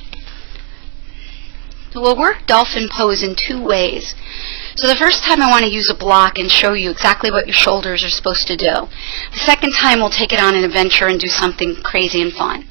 So we'll work dolphin pose in two ways. So the first time I want to use a block and show you exactly what your shoulders are supposed to do. The second time we'll take it on an adventure and do something crazy and fun.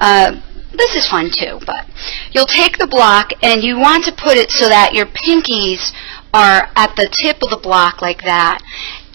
Uh, this is fun too, but you'll take the block and you want to put it so that your pinkies are at the tip of the block like that.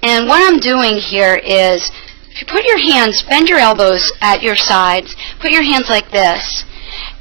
And what I'm doing here is, if you put your hands, bend your elbows at your sides, put your hands like this,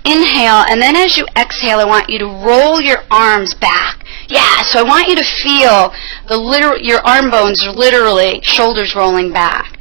inhale, and then as you exhale, I want you to roll your arms back. Yeah, so I want you to feel the literal, your arm bones are literally shoulders rolling back.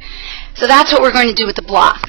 So that's what we're going to do with the block.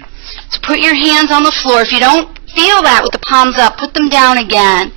So put your hands on the floor. If you don't feel that with the palms up, put them down again.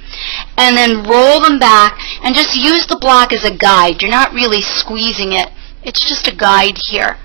And then roll them back and just use the block as a guide. You're not really squeezing it. It's just a guide here.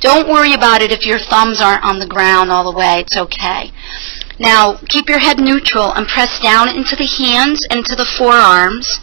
Don't worry about it if your thumbs aren't on the ground all the way. It's okay. Now, keep your head neutral and press down into the hands and to the forearms.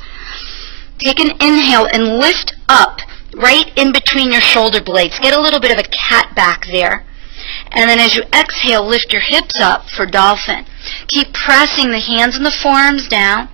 Take an inhale and lift up right in between your shoulder blades. Get a little bit of a cat back there. And then as you exhale, lift your hips up for dolphin. Keep pressing the hands and the forearms down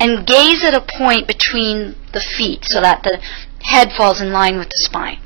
and gaze at a point between the feet so that the head falls in line with the spine.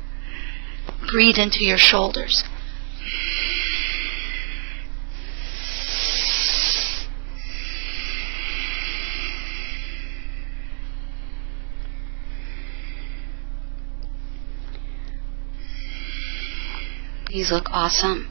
Breathe into your shoulders. These look awesome.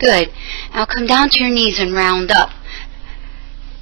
Good. Now come down to your knees and round up.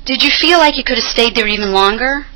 Did you feel like you could have stayed there even longer?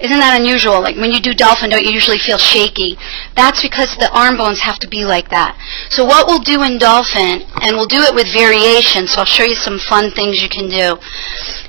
Isn't that unusual? Like when you do dolphin, don't you usually feel shaky? That's because the arm bones have to be like that. So what we'll do in dolphin, and we'll do it with variation, so I'll show you some fun things you can do.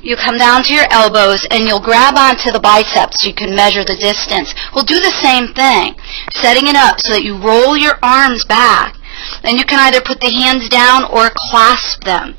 You come down to your elbows and you'll grab onto the biceps so you can measure the distance. We'll do the same thing, setting it up so that you roll your arms back. Then you can either put the hands down or clasp them.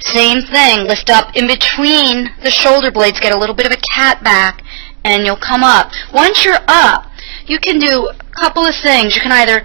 Same thing, lift up in between the shoulder blades, get a little bit of a cat back, and you'll come up. Once you're up, you can do a couple of things. You can either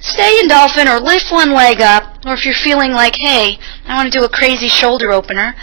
stay in dolphin or lift one leg up, or if you're feeling like, hey, I want to do a crazy shoulder opener,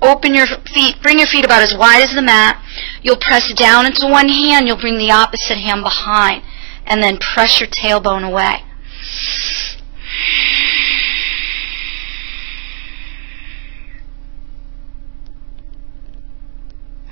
open your feet, bring your feet about as wide as the mat. You'll press down into one hand, you'll bring the opposite hand behind, and then press your tailbone away.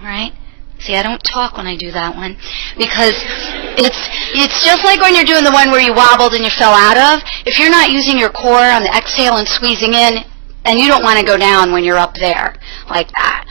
Right? See, I don't talk when I do that one because it's it's just like when you're doing the one where you wobbled and you fell out of. If you're not using your core on the exhale and squeezing in, and you don't want to go down when you're up there like that.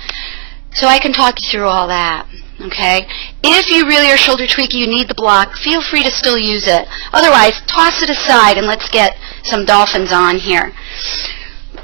So I can talk you through all that. Okay? If you really are shoulder tweaky, you need the block, feel free to still use it. Otherwise, toss it aside and let's get some dolphins on here.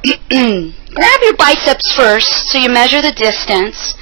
Grab your biceps first so you measure the distance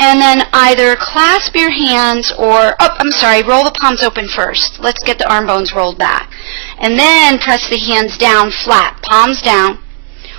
and then either clasp your hands or, oh, I'm sorry, roll the palms open first. Let's get the arm bones rolled back. And then press the hands down flat, palms down,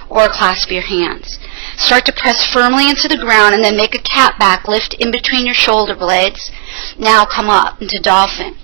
or clasp your hands. Start to press firmly into the ground and then make a cat back, lift in between your shoulder blades. Now come up into dolphin.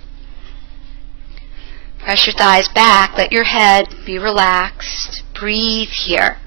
Press your thighs back, let your head be relaxed. Breathe here.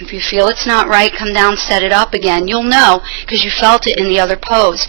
If you feel it's not right, come down, set it up again. You'll know because you felt it in the other pose.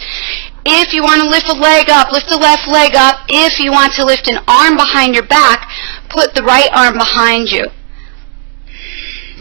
If you want to lift a leg up, lift the left leg up. If you want to lift an arm behind your back, put the right arm behind you.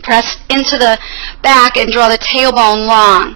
Press into the back and draw the tailbone long.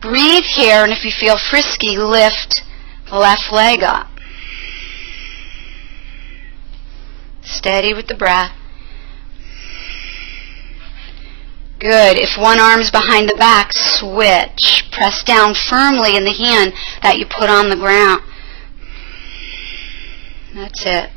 Breathe here, and if you feel frisky, lift the left leg up. Steady with the breath. Good. If one arm's behind the back, switch. Press down firmly in the hand that you put on the ground. That's it.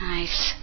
Nice.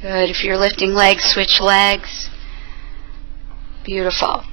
Good. If you're lifting legs, switch legs. Beautiful.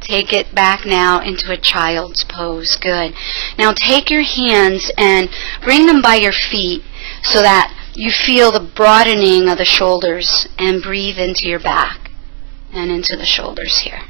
Take it back now into a child's pose. Good. Now take your hands and bring them by your feet so that you feel the broadening of the shoulders and breathe into your back and into the shoulders here.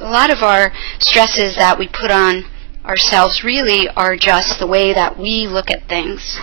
A lot of our stresses that we put on ourselves really are just the way that we look at things.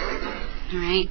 Right?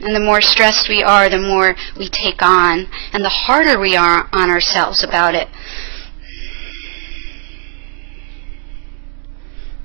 And the more stressed we are, the more we take on, and the harder we are on ourselves about it.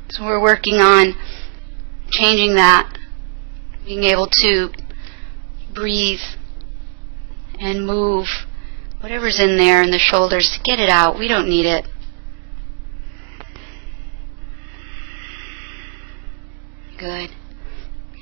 So we're working on changing that, being able to breathe and move whatever's in there in the shoulders, to get it out. We don't need it. Good.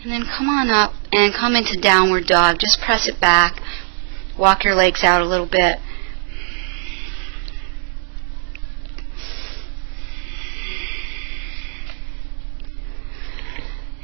And then come on up and come into downward dog. Just press it back. Walk your legs out a little bit.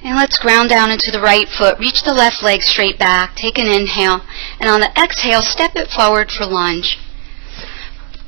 And let's ground down into the right foot. Reach the left leg straight back. Take an inhale. And on the exhale, step it forward for lunge.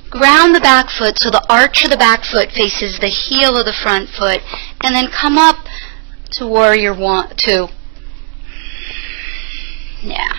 Ground the back foot so the arch of the back foot faces the heel of the front foot. And then come up to warrior one, two. Yeah.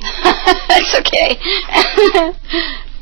That's okay.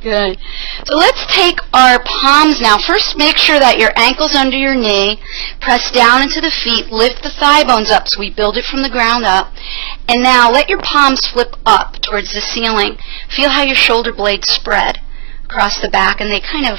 Good. So let's take our palms now. First, make sure that your ankle's under your knee. Press down into the feet. Lift the thigh bones up so we build it from the ground up. And now let your palms flip up towards the ceiling. Feel how your shoulder blades spread across the back and they kind of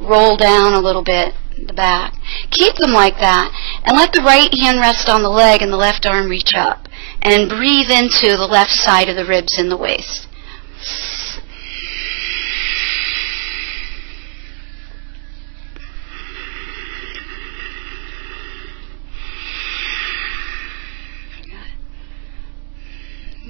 roll down a little bit the back. Keep them like that and let the right hand rest on the leg and the left arm reach up. And breathe into the left side of the ribs and the waist.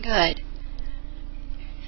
Good.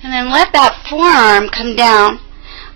And then let that forearm come down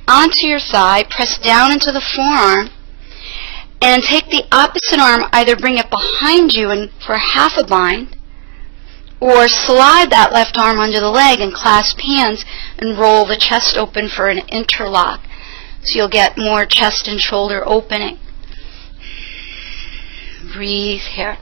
onto your thigh, press down into the forearm, and take the opposite arm, either bring it behind you and for half a bind, or slide that left arm under the leg and clasp hands and roll the chest open for an interlock. So you'll get more chest and shoulder opening. Breathe here.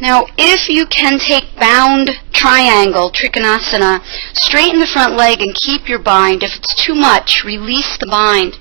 Now, if you can take bound triangle, Trikonasana, straighten the front leg and keep your bind. If it's too much, release the bind.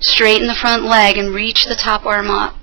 Straighten the front leg and reach the top arm up.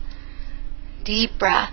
Deep breath.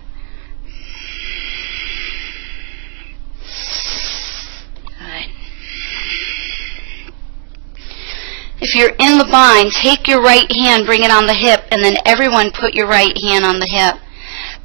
If you're in the bind, take your right hand, bring it on the hip, and then everyone put your right hand on the hip.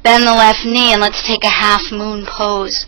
Bend the left knee and let's take a half moon pose.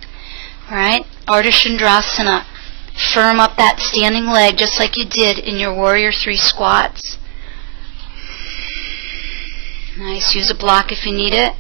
Alright? Ardha Chandrasana. Firm up that standing leg just like you did in your Warrior Three squats. Nice. Use a block if you need it.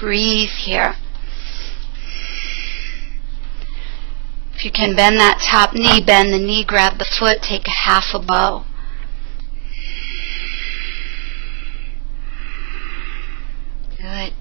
Breathe here. If you can bend that top knee, bend the knee, grab the foot, take a half a bow. Good.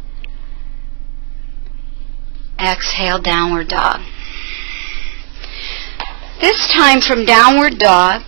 Exhale, downward dog. This time from downward dog,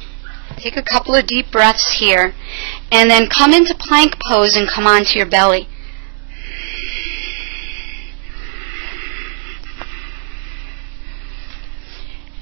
take a couple of deep breaths here, and then come into plank pose and come onto your belly.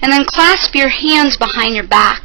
And then clasp your hands behind your back.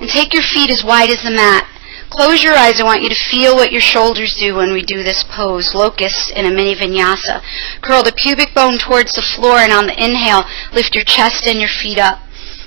And take your feet as wide as the mat. Close your eyes. I want you to feel what your shoulders do when we do this pose, locust in a mini vinyasa. Curl the pubic bone towards the floor and on the inhale, lift your chest and your feet up.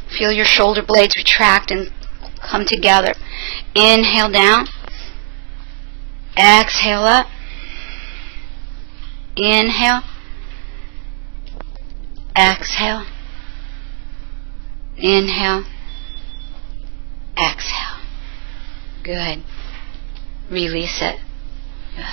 Feel your shoulder blades retract and come together. Inhale down. Exhale up. Inhale. Exhale. Inhale. Exhale. Good. Release it. Good.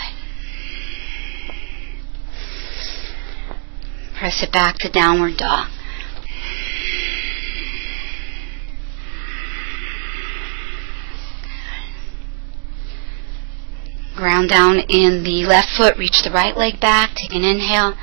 Press it back to downward dog. Ground down in the left foot, reach the right leg back, take an inhale,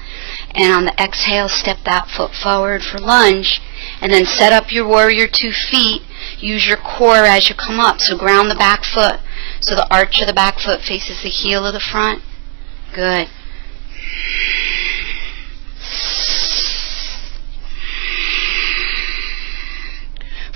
and on the exhale, step that foot forward for lunge and then set up your warrior two feet. Use your core as you come up, so ground the back foot, so the arch of the back foot faces the heel of the front. Good.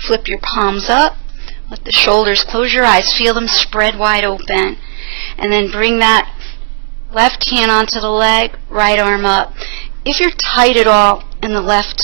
Flip your palms up. Let the shoulders close your eyes. Feel them spread wide open. And then bring that left hand onto the leg, right arm up. If you're tight at all in the left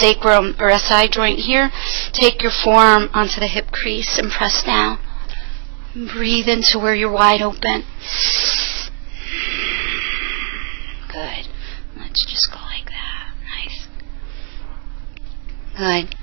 sacrum or SI joint here, take your forearm onto the hip crease and press down. Breathe into where you're wide open. Good. Let's just go like that. Nice. Good.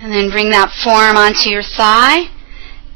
And then bring that forearm onto your thigh.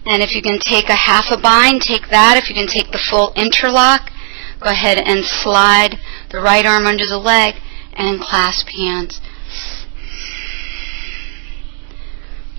And if you can take a half a bind, take that. If you can take the full interlock, go ahead and slide the right arm under the leg and clasp hands.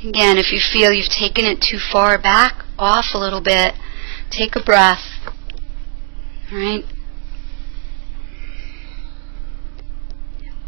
Again, if you feel you've taken it too far back, off a little bit, take a breath. All right?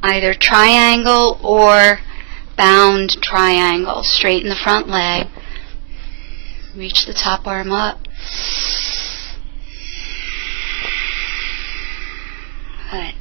Either triangle or bound triangle. Straighten the front leg. Reach the top arm up. Good.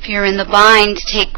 If you're in the bind, take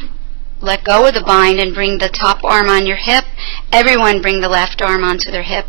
let go of the bind and bring the top arm on your hip. Everyone bring the left arm onto their hip.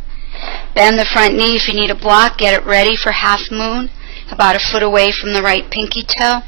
Bend the front knee. If you need a block, get it ready for half moon, about a foot away from the right pinky toe.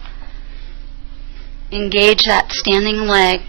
Engage that standing leg.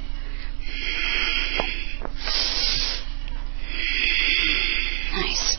Nice.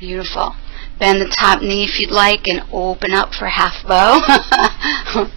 Beautiful. Bend the top knee if you'd like and open up for half bow.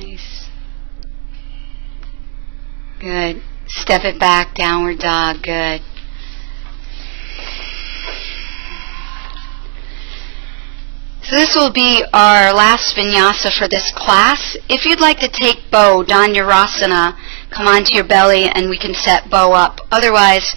nice. Good. Step it back, downward dog. Good. So this will be our last vinyasa for this class. If you'd like to take bow, Dhanurasana, come onto your belly and we can set bow up. Otherwise,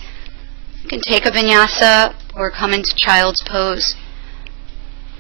you can take a vinyasa or come into child's pose.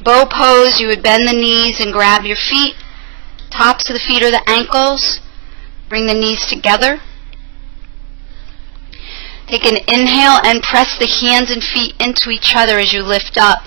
Bow pose, you would bend the knees and grab your feet. Tops of the feet are the ankles. Bring the knees together. Take an inhale and press the hands and feet into each other as you lift up.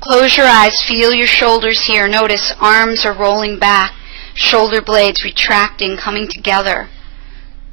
Close your eyes, feel your shoulders here. Notice arms are rolling back, shoulder blades retracting, coming together.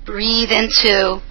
Breathe into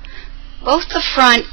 both the front,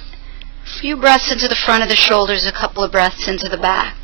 few breaths into the front of the shoulders, a couple of breaths into the back.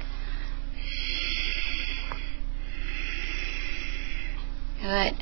Good.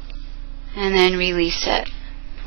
And then release it.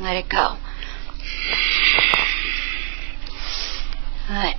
Let it go. Good.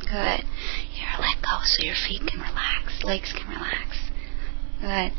Good. Here, let go so your feet can relax, legs can relax. Good.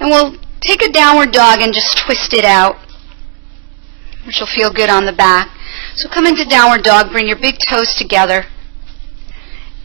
And we'll take a downward dog and just twist it out, which will feel good on the back. So come into downward dog, bring your big toes together.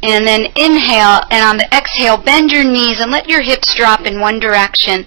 And then inhale, and on the exhale, bend your knees and let your hips drop in one direction.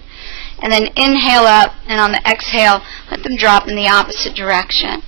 And then inhale up, and on the exhale, let them drop in the opposite direction.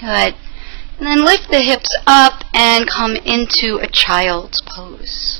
Good. And then lift the hips up and come into a child's pose.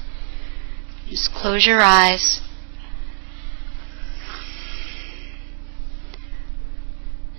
Just close your eyes.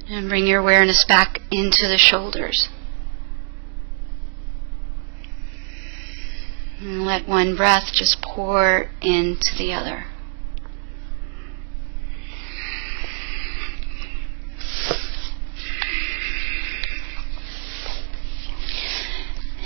And bring your awareness back into the shoulders. And let one breath just pour into the other.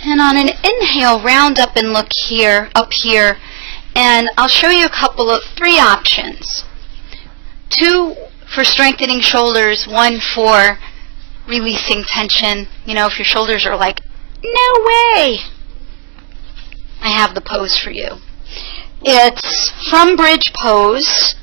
And on an inhale, round up and look here, up here, and I'll show you a couple of three options. Two for strengthening shoulders, one for releasing tension. You know, if your shoulders are like, no way, I have the pose for you. It's from bridge pose,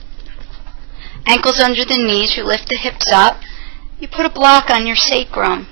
ankles under the knees, you lift the hips up, you put a block on your sacrum.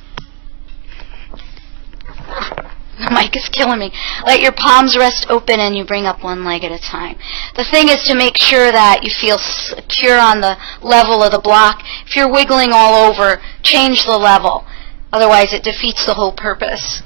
The mic is killing me. Let your palms rest open and you bring up one leg at a time. The thing is to make sure that you feel secure on the level of the block. If you're wiggling all over, change the level. Otherwise, it defeats the whole purpose.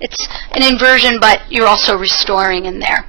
It's an inversion, but you're also restoring in there.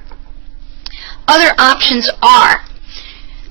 Other options are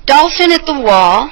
dolphin at the wall.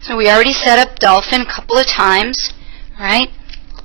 So we already set up dolphin a couple of times, right?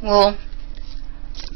We'll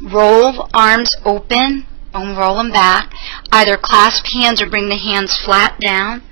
roll arms open and roll them back. Either clasp hands or bring the hands flat down.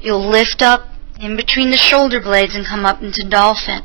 You'll lift up in between the shoulder blades and come up into dolphin.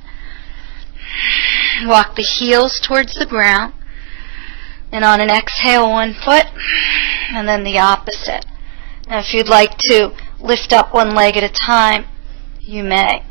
Walk the heels towards the ground. And on an exhale, one foot, and then the opposite. Now, if you'd like to lift up one leg at a time, you may.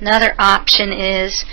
Another option is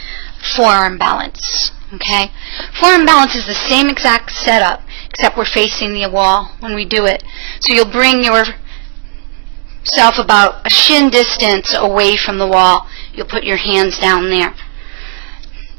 forearm balance. Okay? Forearm balance is the same exact setup, except we're facing the wall when we do it. So you'll bring yourself about a shin distance away from the wall. You'll put your hands down there.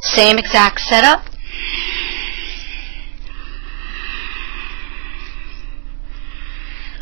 Same exact setup.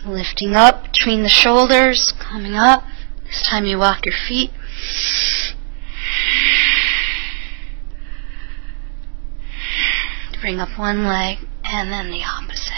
Lifting up between the shoulders, coming up. This time you walk your feet. Bring up one leg and then the opposite.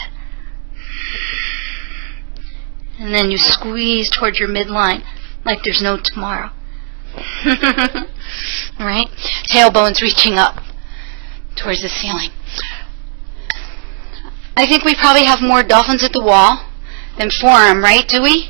And then you squeeze towards your midline like there's no tomorrow. right? Tailbones reaching up towards the ceiling. I think we probably have more dolphins at the wall than forearm, right? Do we?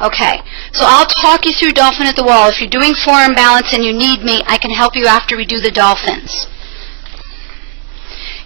Okay. So I'll talk you through dolphin at the wall. If you're doing forearm balance and you need me, I can help you after we do the dolphins.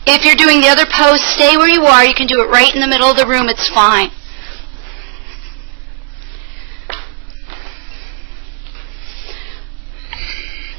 If you're doing the other pose, stay where you are. You can do it right in the middle of the room. It's fine.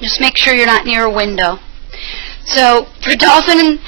Just make sure you're not near a window. So for dolphin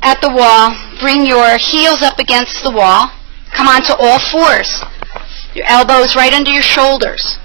at the wall, bring your heels up against the wall. Come on to all fours. Your elbows right under your shoulders.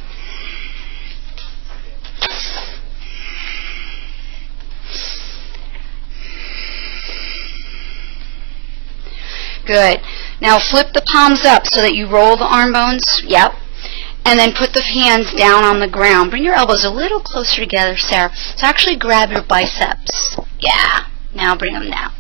Good. Now flip the palms up so that you roll the arm bones. Yep. And then put the hands down on the ground. Bring your elbows a little closer together, Sarah. So actually grab your biceps. Yeah. Now bring them down.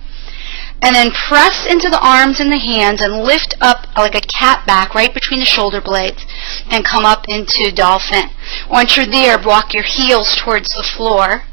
And then press into the arms and the hands and lift up like a cat back right between the shoulder blades and come up into dolphin. Once you're there, walk your heels towards the floor.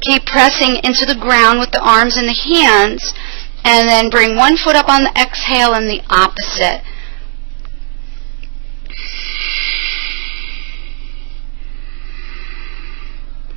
Keep pressing into the ground with the arms and the hands and then bring one foot up on the exhale and the opposite.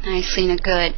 Nice, Lena, good.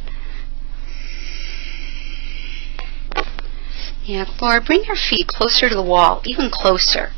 Yeah, Laura, bring your feet closer to the wall, even closer.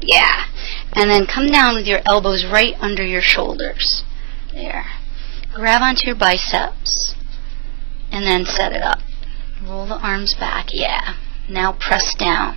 Yeah. And then come down with your elbows right under your shoulders. There. Grab onto your biceps. And then set it up. Roll the arms back. Yeah. Now press down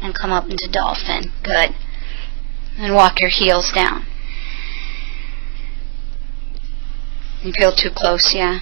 and come up into dolphin. Good. And walk your heels down. You feel too close, yeah?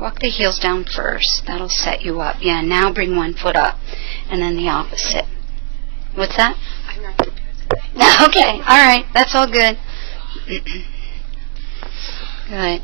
Walk the heels down first. That'll set you up. Yeah, now bring one foot up and then the opposite. What's that? I'm not going to do it Okay, all right. That's all good. good.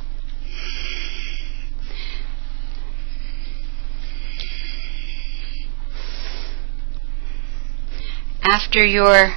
After your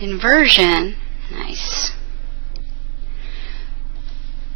inversion, nice.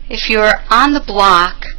If you're on the block,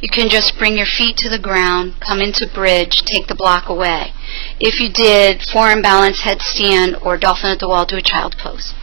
you can just bring your feet to the ground, come into bridge, take the block away. If you did forearm balance, headstand, or dolphin at the wall, do a child pose.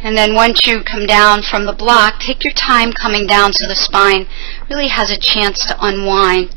And then once you come down from the block, take your time coming down so the spine really has a chance to unwind.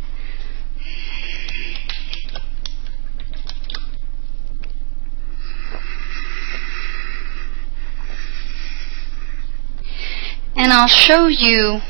And I'll show you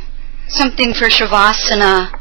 something for Shavasana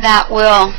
that will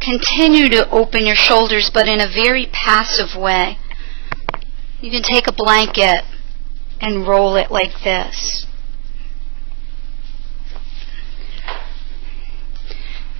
continue to open your shoulders, but in a very passive way. You can take a blanket and roll it like this.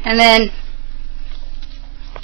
And then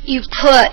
you put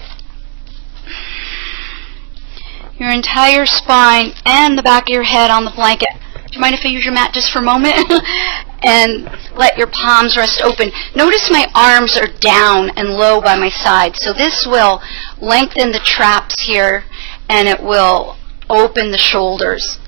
your entire spine and the back of your head on the blanket. Do you mind if I use your mat just for a moment? and let your palms rest open. Notice my arms are down and low by my side. So this will lengthen the traps here and it will open the shoulders.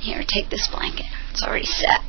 Here, take this blanket. It's already set.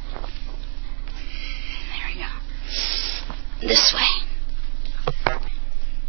There we go. This way.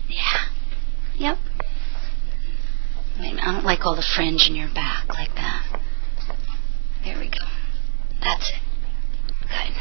Yeah. Yep. I don't like all the fringe in your back like that. There we go. That's it. Good.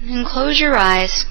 And then close your eyes.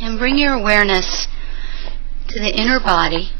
And bring your awareness to the inner body,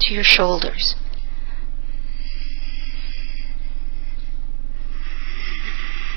to your shoulders.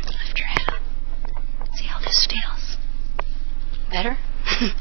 Lift your head up. See how this feels. Better?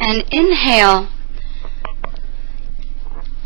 and inhale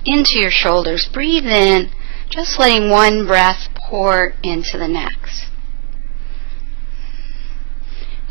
into your shoulders. Breathe in, just letting one breath pour into the next.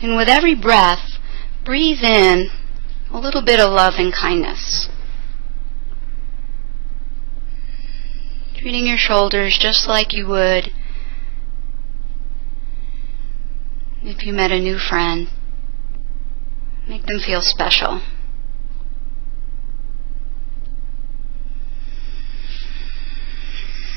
And with every breath, breathe in a little bit of love and kindness. Treating your shoulders just like you would if you met a new friend. Make them feel special.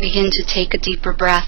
Begin to take a deeper breath.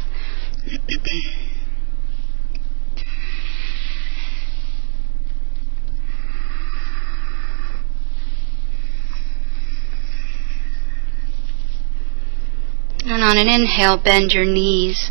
And on an inhale, bend your knees